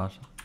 That.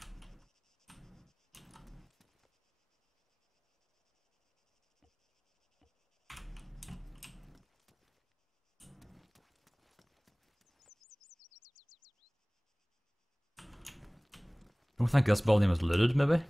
I think this building was looted, maybe?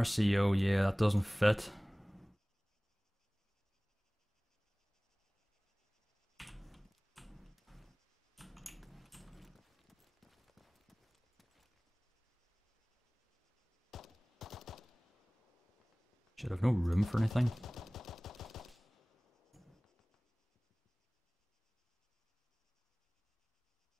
Do MRCO, yeah, that doesn't fit. Should have no room for anything.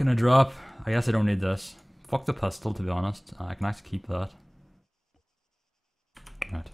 Can drop? I guess I don't need this. Fuck the pistol, to be honest. Uh, I can actually keep that. Right.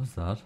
What's that?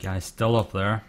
Guy's still up there.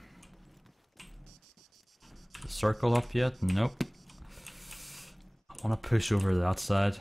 The circle up yet? Nope. I want to push over that side.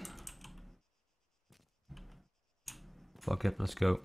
Fuck it, let's go.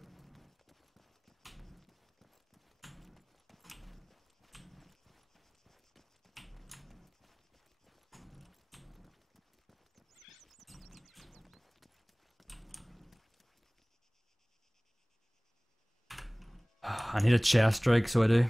I need a chest strike, so I do.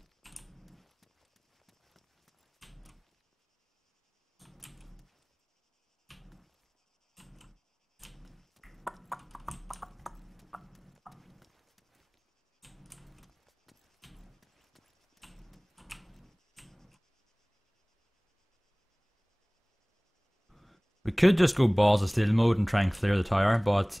We could just go balls of steel mode and try and clear the tower, but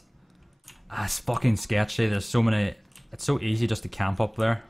ah, it's fucking sketchy. There's so many. It's so easy just to camp up there.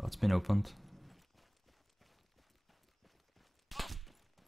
Oh, it's been opened.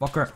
Fucker.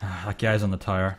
Ah, that guy's on the tower.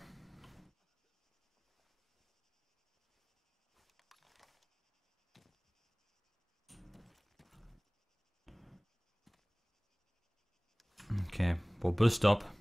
Okay, we'll boost up.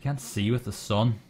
Can't see with the sun.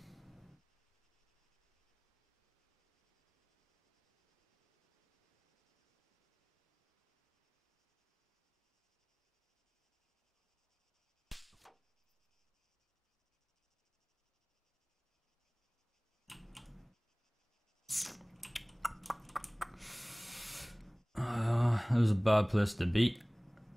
Uh, that was a bad place to be.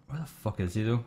Where the fuck is he though?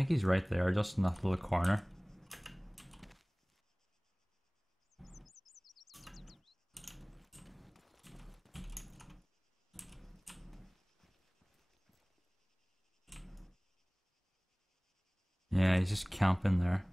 Think he's right there, just in that little corner. Yeah, he's just camping there.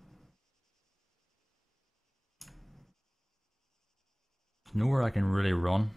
Nowhere I can really run.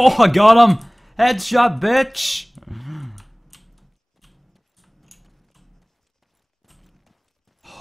Oh, I got him! Headshot, bitch!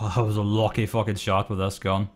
Oh, that was a lucky fucking shot with this gun.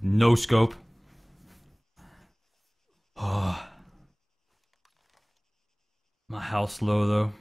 No scope. Oh. My health's low though.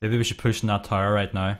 Maybe we should push in that tower right now.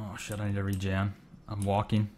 Oh shit, I need to regen. I'm walking.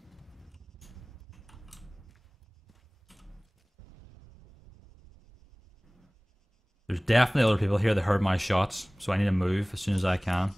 There's definitely other people here that heard my shots, so I need to move as soon as I can.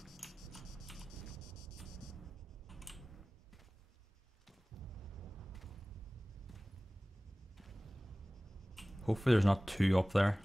Hopefully there's not two up there.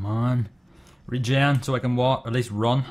Come on. Regen so I can walk, at least run.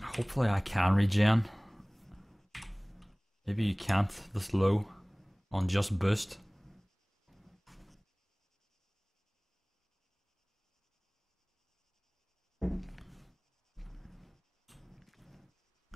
Hopefully I can regen. Maybe you can't this low on just boost.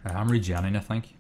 Uh, I'm regenning, I think.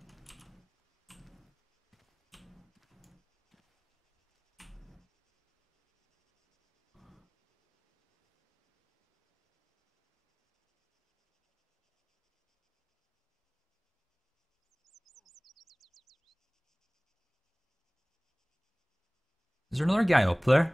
Is there another guy up there?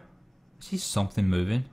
I see something moving.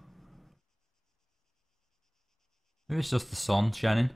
Maybe it's just the sun shining.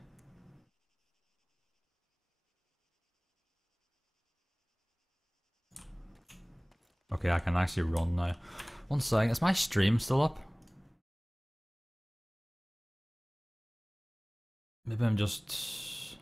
Okay, I can actually run now. One second, is my stream still up? Maybe I'm just...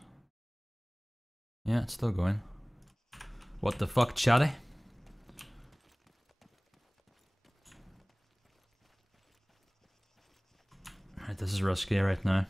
Yeah, it's still going. What the fuck, chatty? Right, this is risky right now.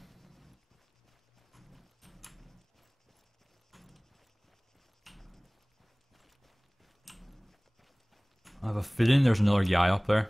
I have a feeling there's another guy up there.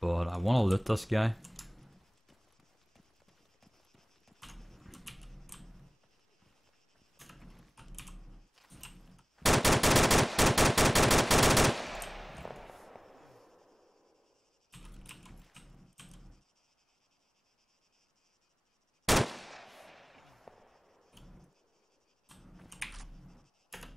But I want to loot this guy.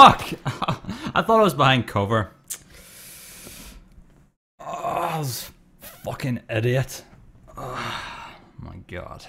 Fuck! I thought I was behind cover. Oh, I was fucking idiot. Oh, my god.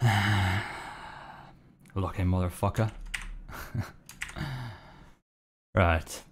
Lucky motherfucker. right.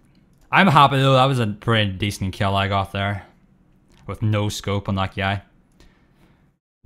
I'm happy though, that was a pretty decent kill I got there. With no scope on that guy.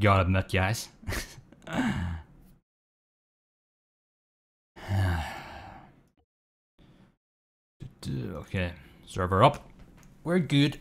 Gotta admit, guys. Okay, server up. We're good.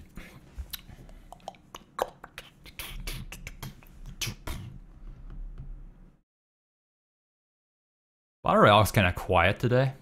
Battle Royale's kind of quiet today.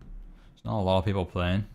There's not a lot of people playing.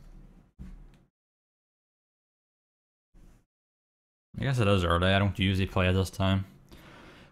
I guess it is early. I don't usually play at this time.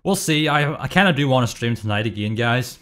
We'll see. I I kind of do want to stream tonight again, guys.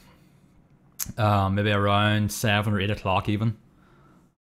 Um, maybe around 7 or 8 o'clock even.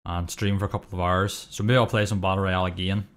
And stream for a couple of hours. So maybe I'll play some Battle Royale again.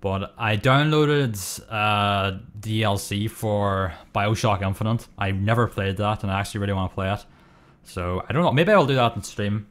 But I downloaded uh, DLC for Bioshock Infinite. I never played that and I actually really want to play it. So I don't know. Maybe I'll do that in stream.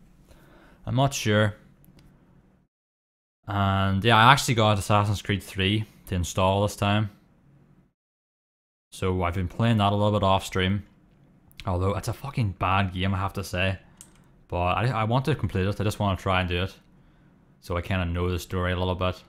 I'm not sure. And yeah, I actually got Assassin's Creed 3 to install this time. So I've been playing that a little bit off stream. Although it's a fucking bad game, I have to say. But I, I want to complete it. I just want to try and do it. So I kind of know the story a little bit.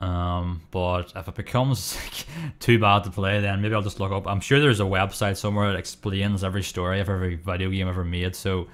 Um, but if it becomes too bad to play, then maybe I'll just look up. I'm sure there's a website somewhere that explains every story of every video game ever made. So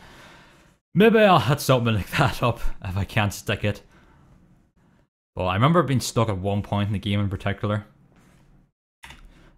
maybe I'll hit something like that up if I can't stick it. But I remember being stuck at one point in the game in particular.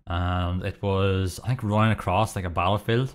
And it was, I think, running across like a battlefield.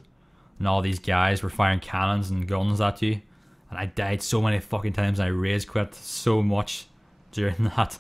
And all these guys were firing cannons and guns at you. And I died so many fucking times and I rage quit so much during that.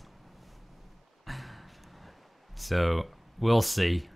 So, we'll see.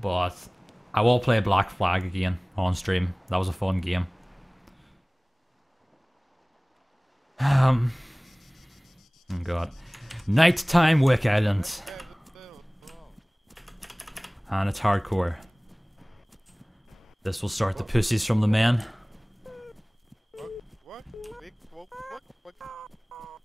But I will play Black Flag again on stream. That was a fun game. Um. Oh god. Nighttime Wake Island. And it's hardcore. This will start the pussies from the man.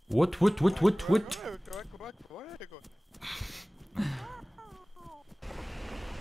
What? What? What? What, What?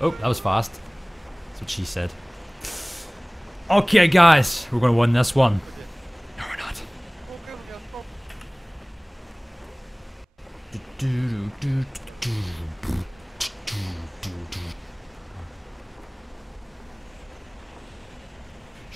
Oh, that was fast. That's what she said. Okay, guys, we're gonna win this one. No, we're not. Okay, we got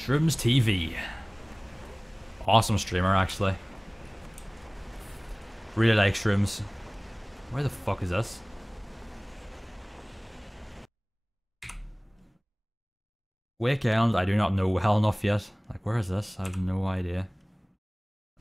Shrooms TV. Awesome streamer, actually. Really like Shrooms. Where the fuck is this? Wake Island, I do not know well enough yet. Like, where is this? I have no idea.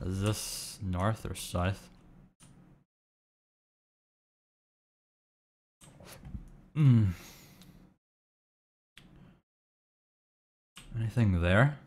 Is this north or south? Hmm. Anything there?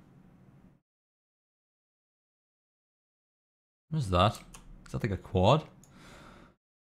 What is that? Is that like a quad?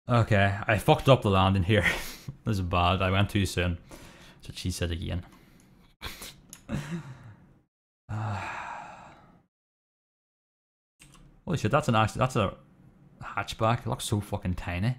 Okay, I fucked up the landing here. this is bad. I went too soon. What she said again. Holy shit, that's an act- that's a hatchback. It looks so fucking tiny.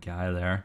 Guy there.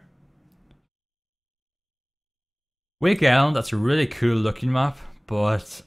Wake Island, that's a really cool looking map, but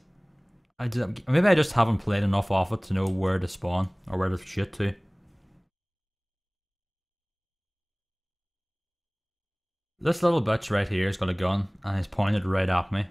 I maybe I just haven't played enough of it to know where to spawn or where to shoot to. This little bitch right here has got a gun and he's pointed right at me.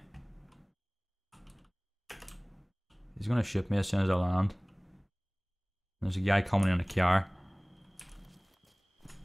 He's gonna shoot me as soon as I land. There's a guy coming in a car.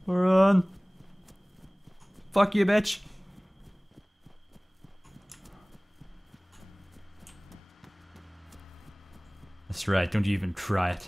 Run! Fuck you, bitch! That's right, don't you even try it.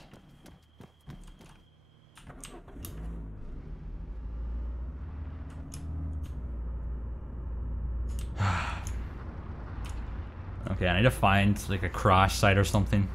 okay, I need to find like a crash site or something.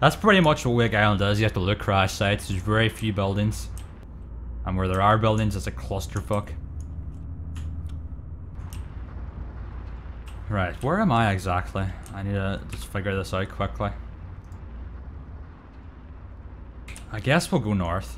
That's pretty much what Wake Island does, you have to look crash sites, there's very few buildings. And where there are buildings, it's a clusterfuck. Right, where am I exactly? I need to just figure this out quickly. I guess we'll go north.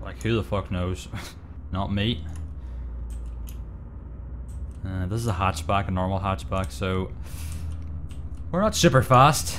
Like, who the fuck knows? Not me. Uh, this is a hatchback, a normal hatchback, so... We're not super fast.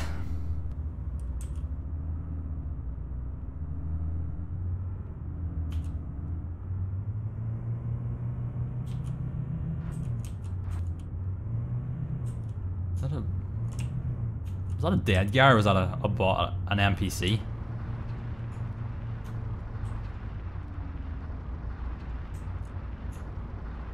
That a dead guy or was that a, a bot, an NPC?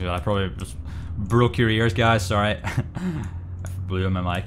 Shit, I probably just broke your ears, guys. Sorry. I blew in my mic.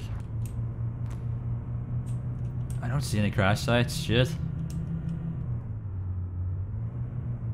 I don't see any crash sites. Shit.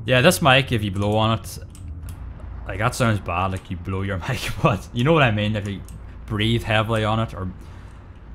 Yeah, this mic, if you blow on it, like that sounds bad, like you blow your mic, but you know what I mean. If you breathe heavily on it or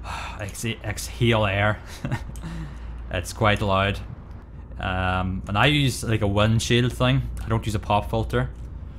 exhale air, it's quite loud. Um, and I use like a windshield thing. I don't use a pop filter.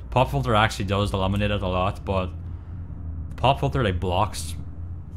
Pop filter actually does eliminate it a lot, but pop filter like blocks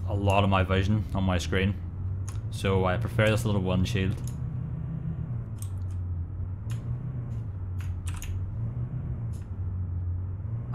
a lot of my vision on my screen. So I prefer this little windshield.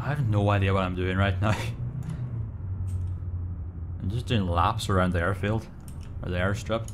I have no idea what I'm doing right now. I'm just doing laps around the airfield. Or the airstrip.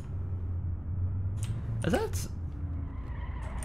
Is that...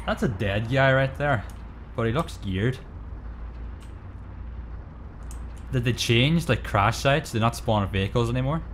That's a dead guy right there. But he looks geared. Did they change like crash sites? They're not spawning vehicles anymore?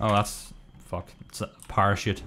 Oh, that's... Fuck. It's a parachute.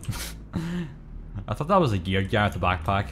I thought that was a geared guy with a backpack.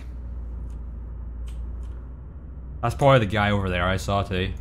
That's probably the guy over there I saw too.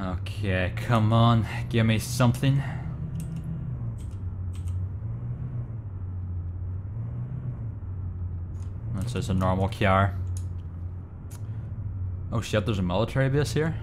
Okay, come on, give me something. That's just a normal car. Oh shit, there's a military base here?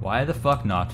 Why the fuck not?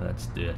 Let's do it.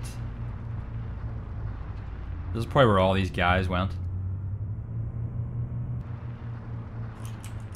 This is probably where all these guys went.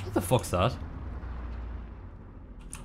What the fuck's that?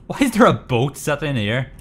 Why is there a boat set in here?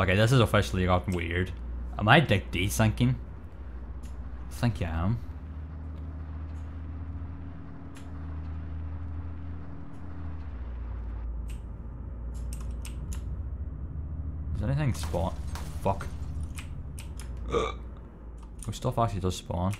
Okay, this is officially gotten weird. Am I dick desyncing? I think I am. Does anything spawn? Fuck. Oh, stuff actually does spawn.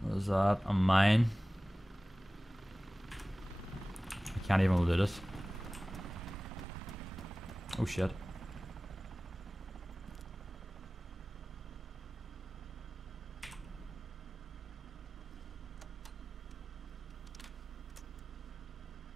What is that? A mine? I can't even loot it. Oh shit.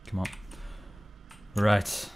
Come on. Right.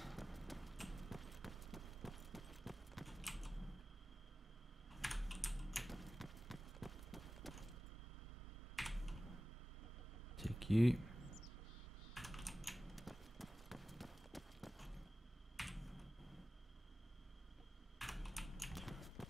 Take you.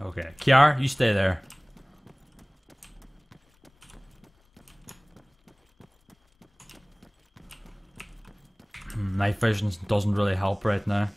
Okay, Kiar, you stay there. Hmm, Night vision doesn't really help right now.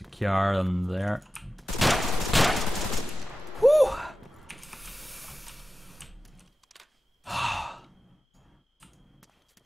A Kiar in there. Whew!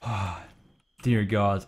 Dear God.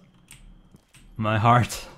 My heart.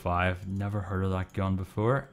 CZ-805, never heard of that gun before.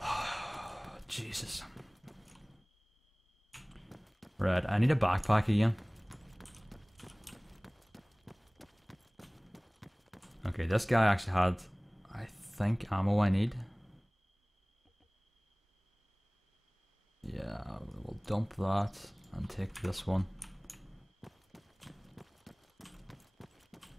Jesus. Right, I need a backpack again. Okay, this guy actually had, I think, ammo I need. Yeah, we'll dump that and take this one.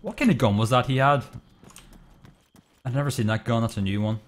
What kind of gun was that he had? I've never seen that gun, that's a new one.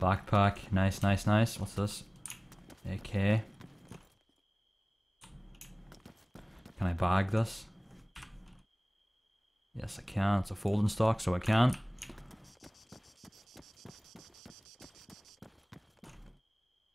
Backpack, nice, nice, nice. What's this? AK. Can I bag this? Yes, I can. It's a folding stock, so I can.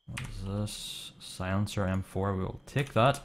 What is this? Silencer M4. We will take that.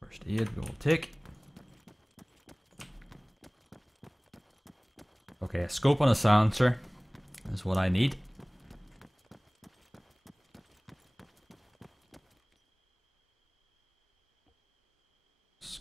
First aid, we will take. Okay, a scope on a silencer is what I need.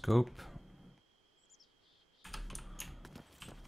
Scope.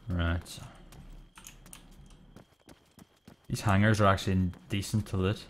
Right. These hangars are actually decent to lit.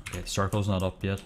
Okay, circle's not up yet.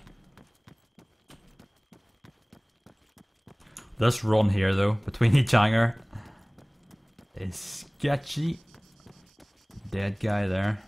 This run here though, between each hangar is sketchy. Dead guy there.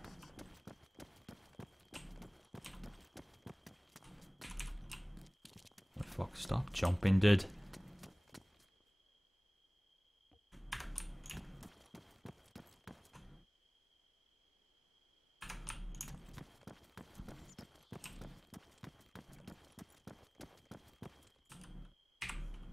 Oh, fuck, stop jumping, dude.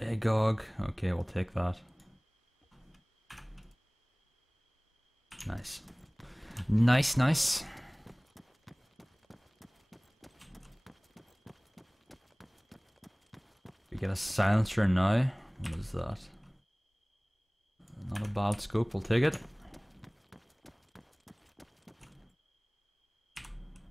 Agog. Okay, we'll take that. Nice. Nice, nice. Get a silencer now. What is that? Not a bad scope, we'll take it.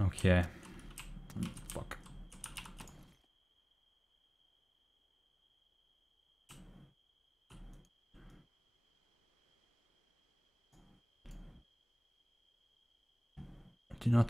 Okay. Fuck.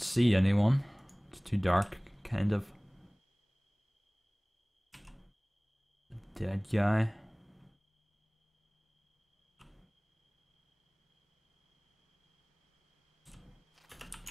See anyone. It's too dark, kind of. Dead guy.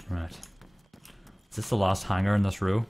Right. Is this the last hangar in this row?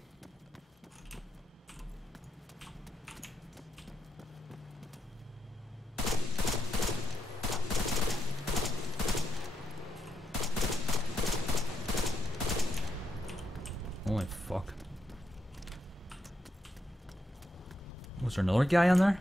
Holy fuck. Was there another guy in there?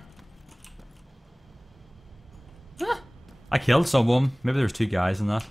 Ah, I killed someone. Maybe there's two guys in that.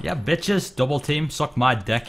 Yeah, bitches. Double team. Suck my dick.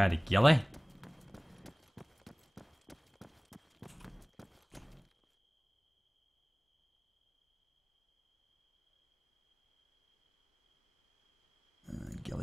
cara, que ela é.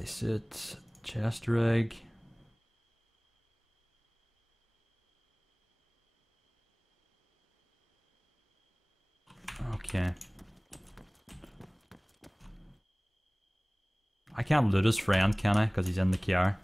Sit, chest rig. Okay. I can't loot his friend, can I? Because he's in the car.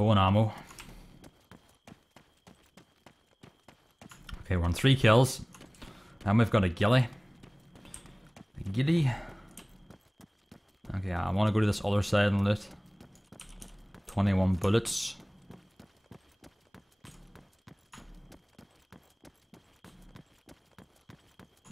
Low on ammo. Okay, we're on three kills. And we've got a ghillie. A ghillie. Okay, I want to go to this other side and loot. 21 bullets.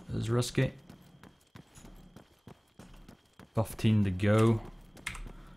This is risky. 15 to go.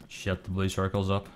Shit, the blue circle's up.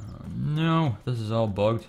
Uh, no, this is all bugged.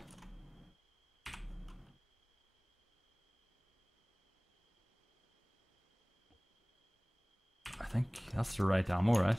I think that's the right ammo, right?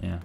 Yeah.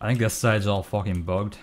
I think this side's all fucking bugged.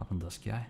Up on this guy.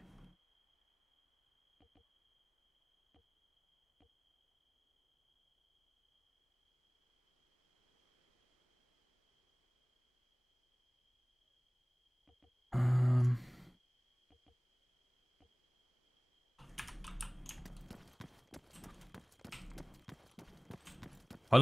Um.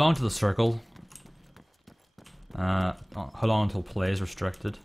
Long to the circle? Uh, uh, how long until play is restricted?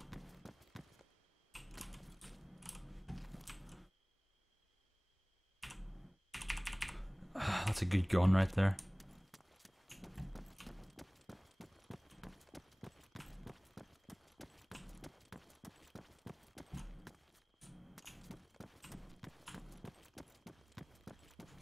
That's a good gun right there.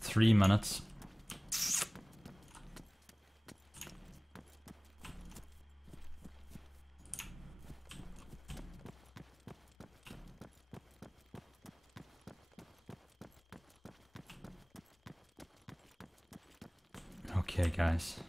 Three minutes. Okay, guys.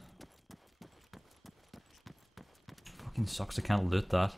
Fucking sucks I can't loot that.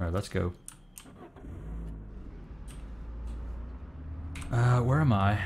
Alright, let's go. Uh, where am I?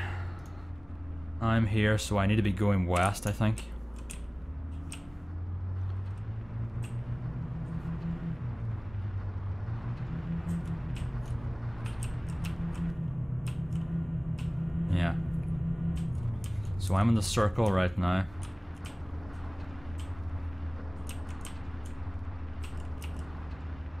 I'm here, so I need to be going west, I think. Yeah. So I'm in the circle right now.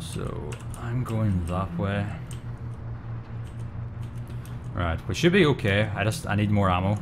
So I'm going that way. Right, we should be okay. I just I need more ammo.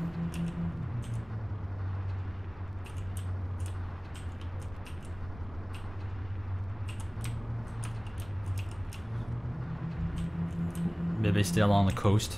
Maybe still on the coast.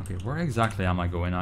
Okay, where exactly am I going?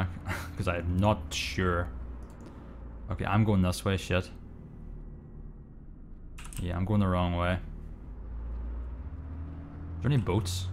Because I'm not sure. Okay, I'm going this way, shit. Yeah, I'm going the wrong way. Is there any boats?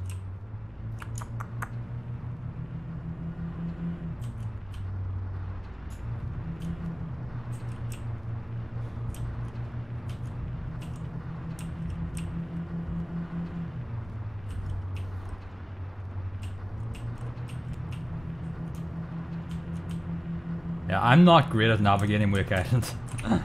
I'm not great at navigating Wake Island.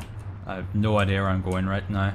I have no idea where I'm going right now.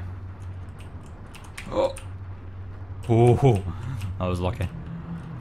Oh. Oh, I was lucky.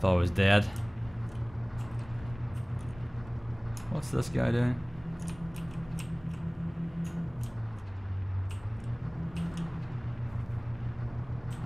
Thought I was dead. What's this guy doing?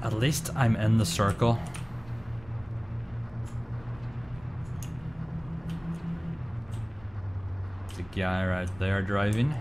At least I'm in the circle. Guy right there driving.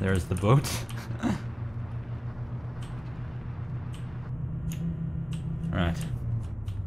There's the boat. right.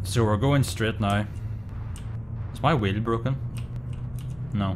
So we're going straight now. Is my wheel broken? No.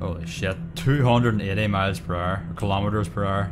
Holy shit. 280 miles per hour. Or kilometers per hour.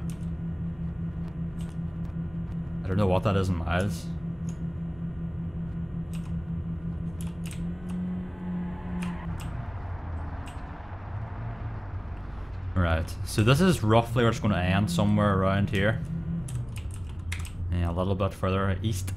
I don't know what that is in miles. Right, so this is roughly where it's going to end, somewhere around here. Yeah, a little bit further east.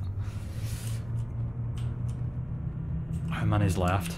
How many's left?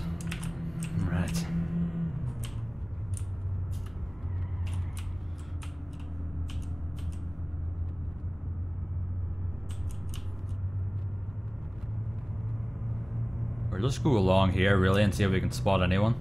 Right. Go along here really and see if we can spot anyone.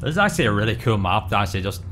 This is actually a really cool map to actually just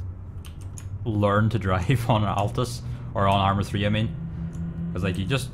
learn to drive on an Altis, or on Arma 3 I mean. Because like you just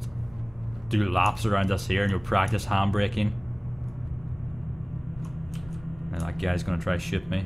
do laps around this here and you'll practice handbraking. And that guy's gonna try shoot me.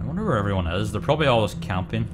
I wonder where everyone is. They're probably just camping.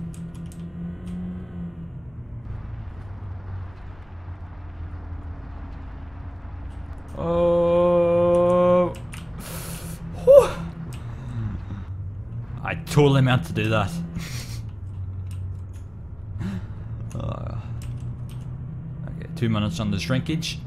Oh. Whew. I totally meant to do that. Uh, okay, two minutes on the shrinkage.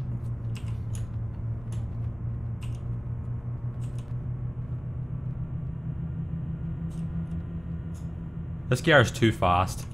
This gear is too fast.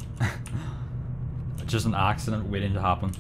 it's just an accident waiting to happen.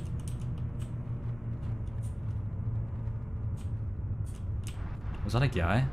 Was that a guy?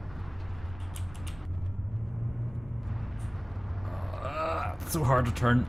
Uh, it's so hard to turn.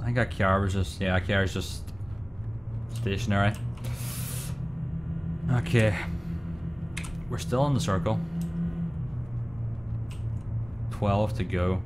I think that car was just, yeah, car is just stationary. Okay. We're still in the circle. 12 to go.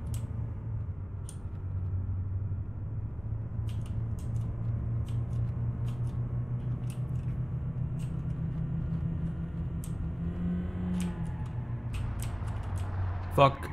Fuck.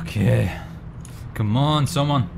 Okay. Come on, someone.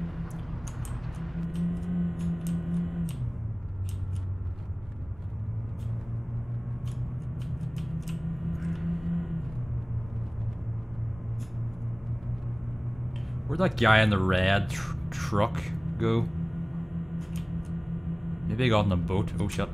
Where'd that guy in the red tr truck go? Maybe he got on a boat. Oh shit.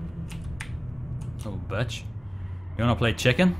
Oh bitch. You wanna play chicken?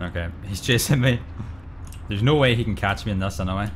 Okay, he's chasing me. There's no way he can catch me in this anyway.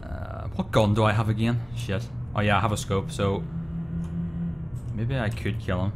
Uh, what gun do I have again? Shit. Oh yeah, I have a scope, so... Maybe I could kill him.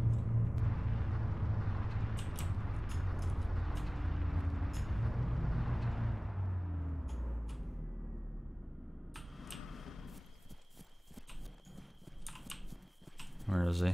Where is he?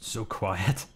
So quiet.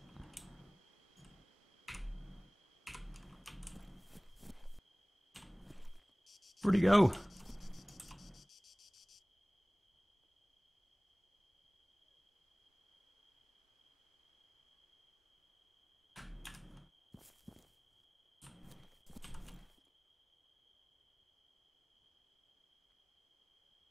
Where'd he go?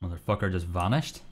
Motherfucker just vanished.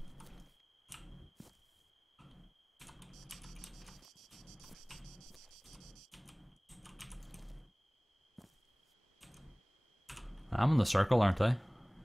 I'm in the circle, aren't I?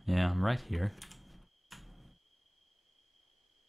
Yeah, I'm right here.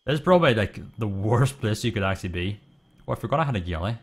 This is probably like the worst place you could actually be. Oh, I forgot I had a ghillie.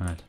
Right.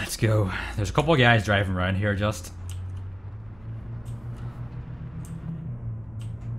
Let's go. There's a couple of guys driving around here just.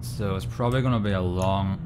So it's probably gonna be a long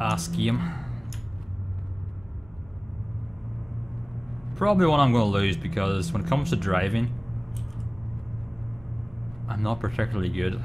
ass game. Probably one I'm gonna lose because when it comes to driving, I'm not particularly good.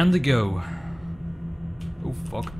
To go. Oh fuck.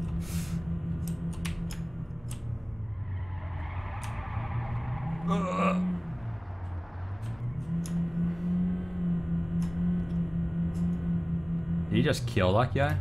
Ugh. Did he just kill that guy?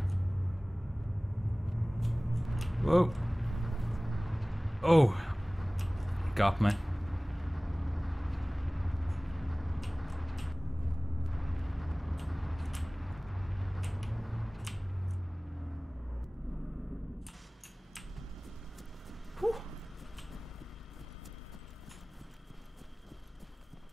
Whoa. Oh. Got me. Whew.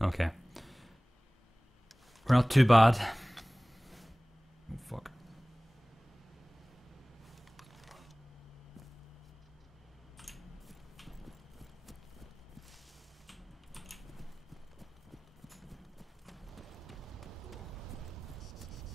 Okay. We're not too bad. Oh, fuck.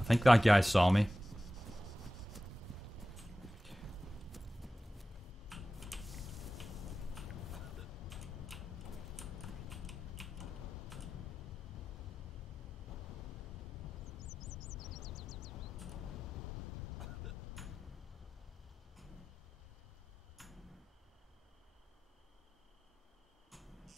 I think that guy saw me.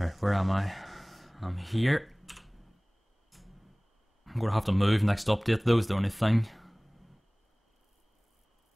Alright, where am I? I'm here. I'm gonna have to move next update though, is the only thing.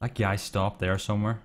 That guy stopped there somewhere.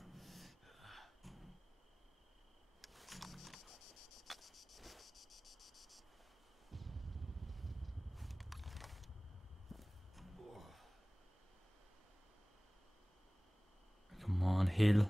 Come on, heal.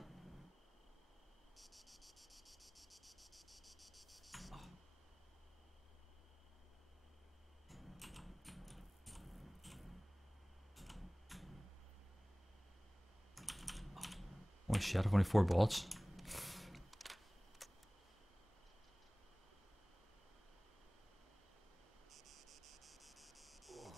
Oh shit, I've only four bullets.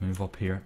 Move up here.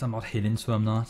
It, I'm not hitting, so I'm not.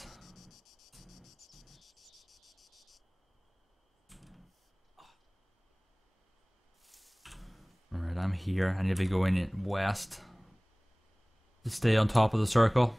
Alright, I'm here. I need to be going west to stay on top of the circle.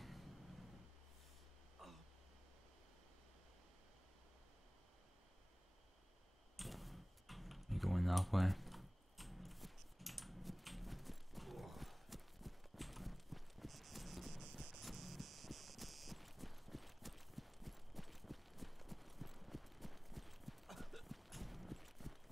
Going that way?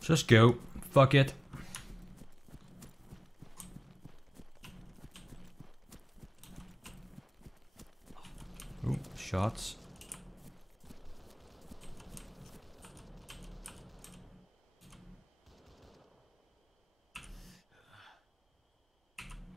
Just go. Fuck it. Ooh, shots.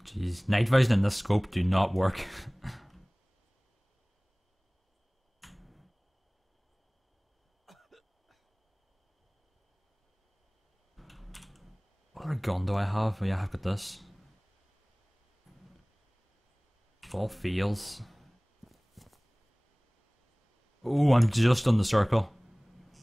Jeez, night vision and this scope do not work. gun do I have? Oh yeah, I've got this. Fall feels. Oh, I'm just on the circle.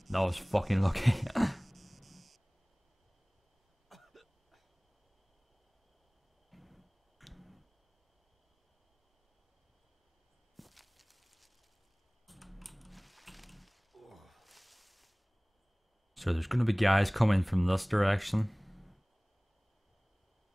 That was fucking lucky. So there's going to be guys coming from this direction.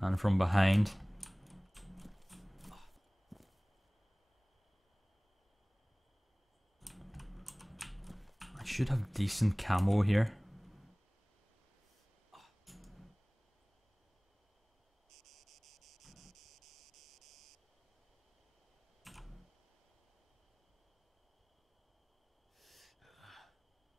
And from behind. I should have decent camo here.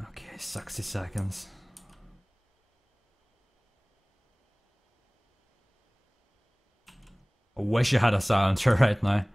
Okay, 60 seconds. I wish I had a silencer right now.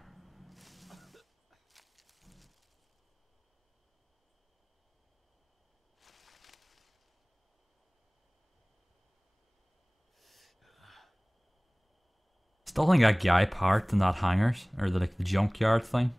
Still think that guy parked in that hangars, or the like the junkyard thing.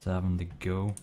Seven to go.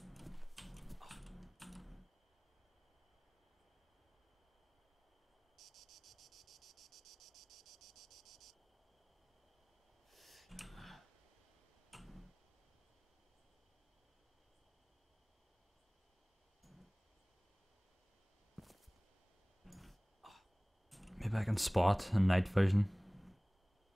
Maybe I can spot in night vision.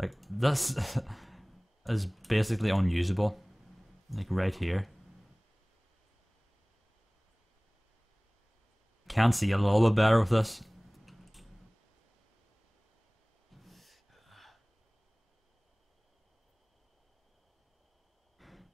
Like this is basically unusable. Like right here. Can see a little bit better with this.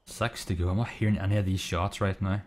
Six to go. I'm not hearing any of these shots right now.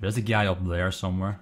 There's a guy up there somewhere.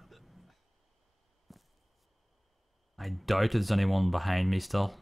I doubt there's anyone behind me still.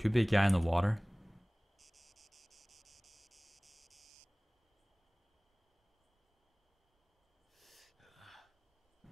Could be a guy in the water.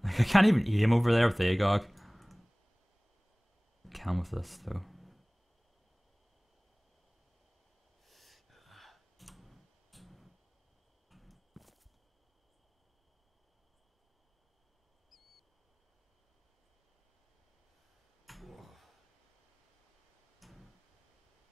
Like, I can't even aim over there with the AGOG. Can with this though.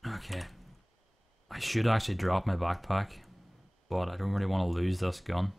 Okay. I should actually drop my backpack, but I don't really want to lose this gun.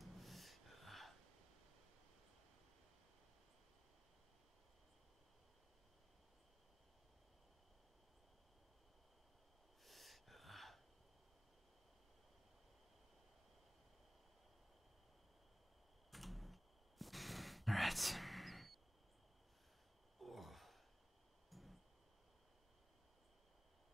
Alright.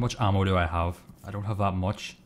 Much ammo do I have? I don't have that much.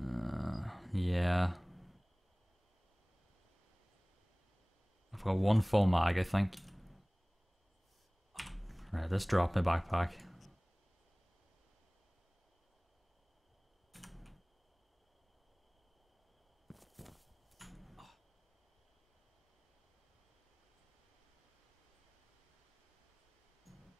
Uh, yeah. I've got one full mag, I think. Right, let's drop my backpack.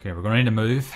Okay, we're gonna need to move.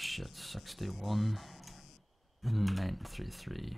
Shit, 61. 933.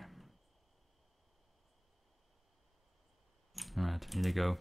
Alright, need to go.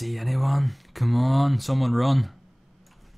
See anyone. Come on, someone run.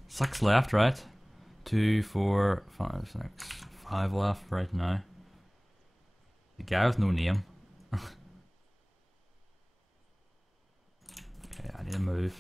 Six left, right? Two, four, five, six, five left right now. The guy with no name. okay, I need to move.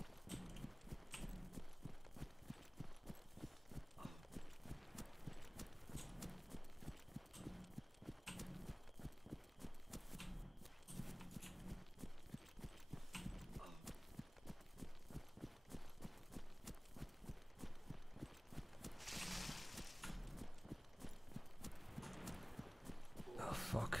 Oh fuck.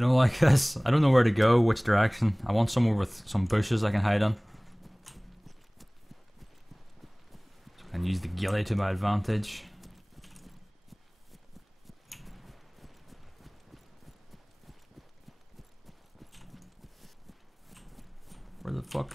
I don't like this. I don't know where to go, which direction. I want somewhere with some bushes I can hide in. So I can use the ghillie to my advantage. Where the fuck?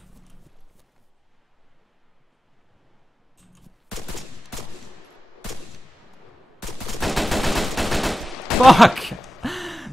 Fuck!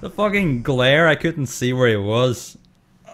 The fucking glare, I couldn't see where he was.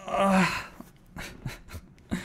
Ugh.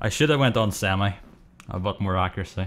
I should have went on semi. A bit more accuracy.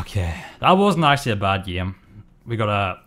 Okay, that wasn't actually a bad game. We got a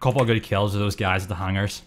couple of good kills with those guys at the hangars.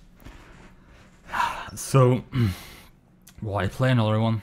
So, why I play another one?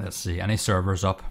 Let's see, any servers up?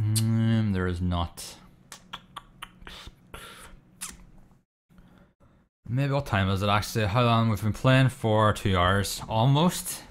Mm, there is not. Maybe what time is it actually? How long? We've been playing for two hours, almost.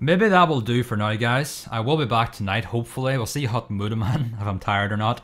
Maybe that will do for now, guys. I will be back tonight, hopefully. We'll see how mood I'm if I'm tired or not.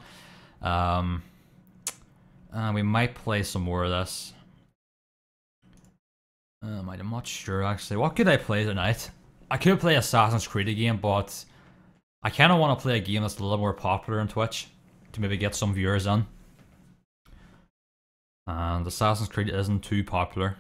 Um, we might play some more of this. Um, I'm not sure, actually. What could I play tonight? I could play Assassin's Creed again, but I kind of want to play a game that's a little more popular on Twitch to maybe get some viewers in. And Assassin's Creed isn't too popular.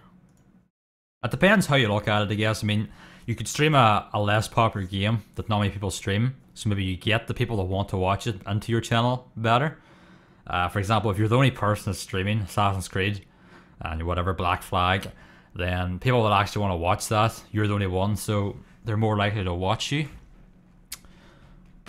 It depends how you look at it, I guess. I mean, you could stream a, a less popular game that not many people stream, so maybe you get the people that want to watch it into your channel better. Uh, for example, if you're the only person that's streaming Assassin's Creed and whatever Black Flag, then people that actually want to watch that, you're the only one, so they're more likely to watch you.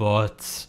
But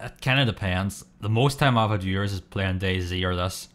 it kind of depends. The most time I've had viewers is playing DayZ or this.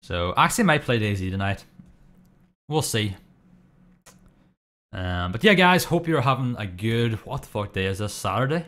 So actually I might play DayZ tonight. We'll see. Um, but yeah, guys, hope you're having a good. What the fuck day is this? Saturday.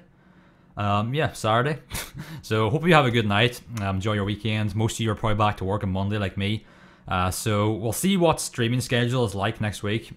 Um, yeah, Saturday. so hope you have a good night. Um, enjoy your weekend. Most of you are probably back to work on Monday, like me. Uh, so we'll see what streaming schedule is like next week.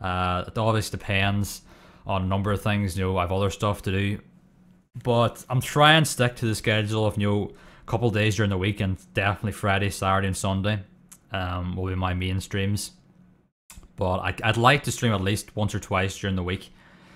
Uh, it obviously depends on a number of things. You know, I have other stuff to do, but I'm trying to stick to the schedule of you know a couple days during the week and definitely Friday, Saturday, and Sunday. Um, will be my main streams. But I, I'd like to stream at least once or twice during the week.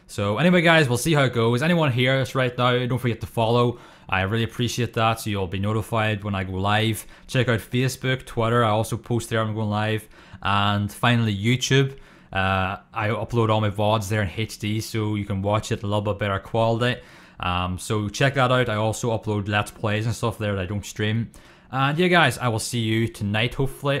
So anyway, guys, we'll see how it goes. Anyone here right now, don't forget to follow. I really appreciate that, so you'll be notified when I go live. Check out Facebook, Twitter. I also post there I'm going live. And finally, YouTube. Uh, I upload all my VODs there in HD, so you can watch it a little bit better quality. Um, so check that out. I also upload Let's Plays and stuff there that I don't stream. And yeah, guys, I will see you tonight, hopefully,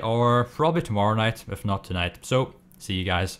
or probably tomorrow night, if not tonight. So, see you guys.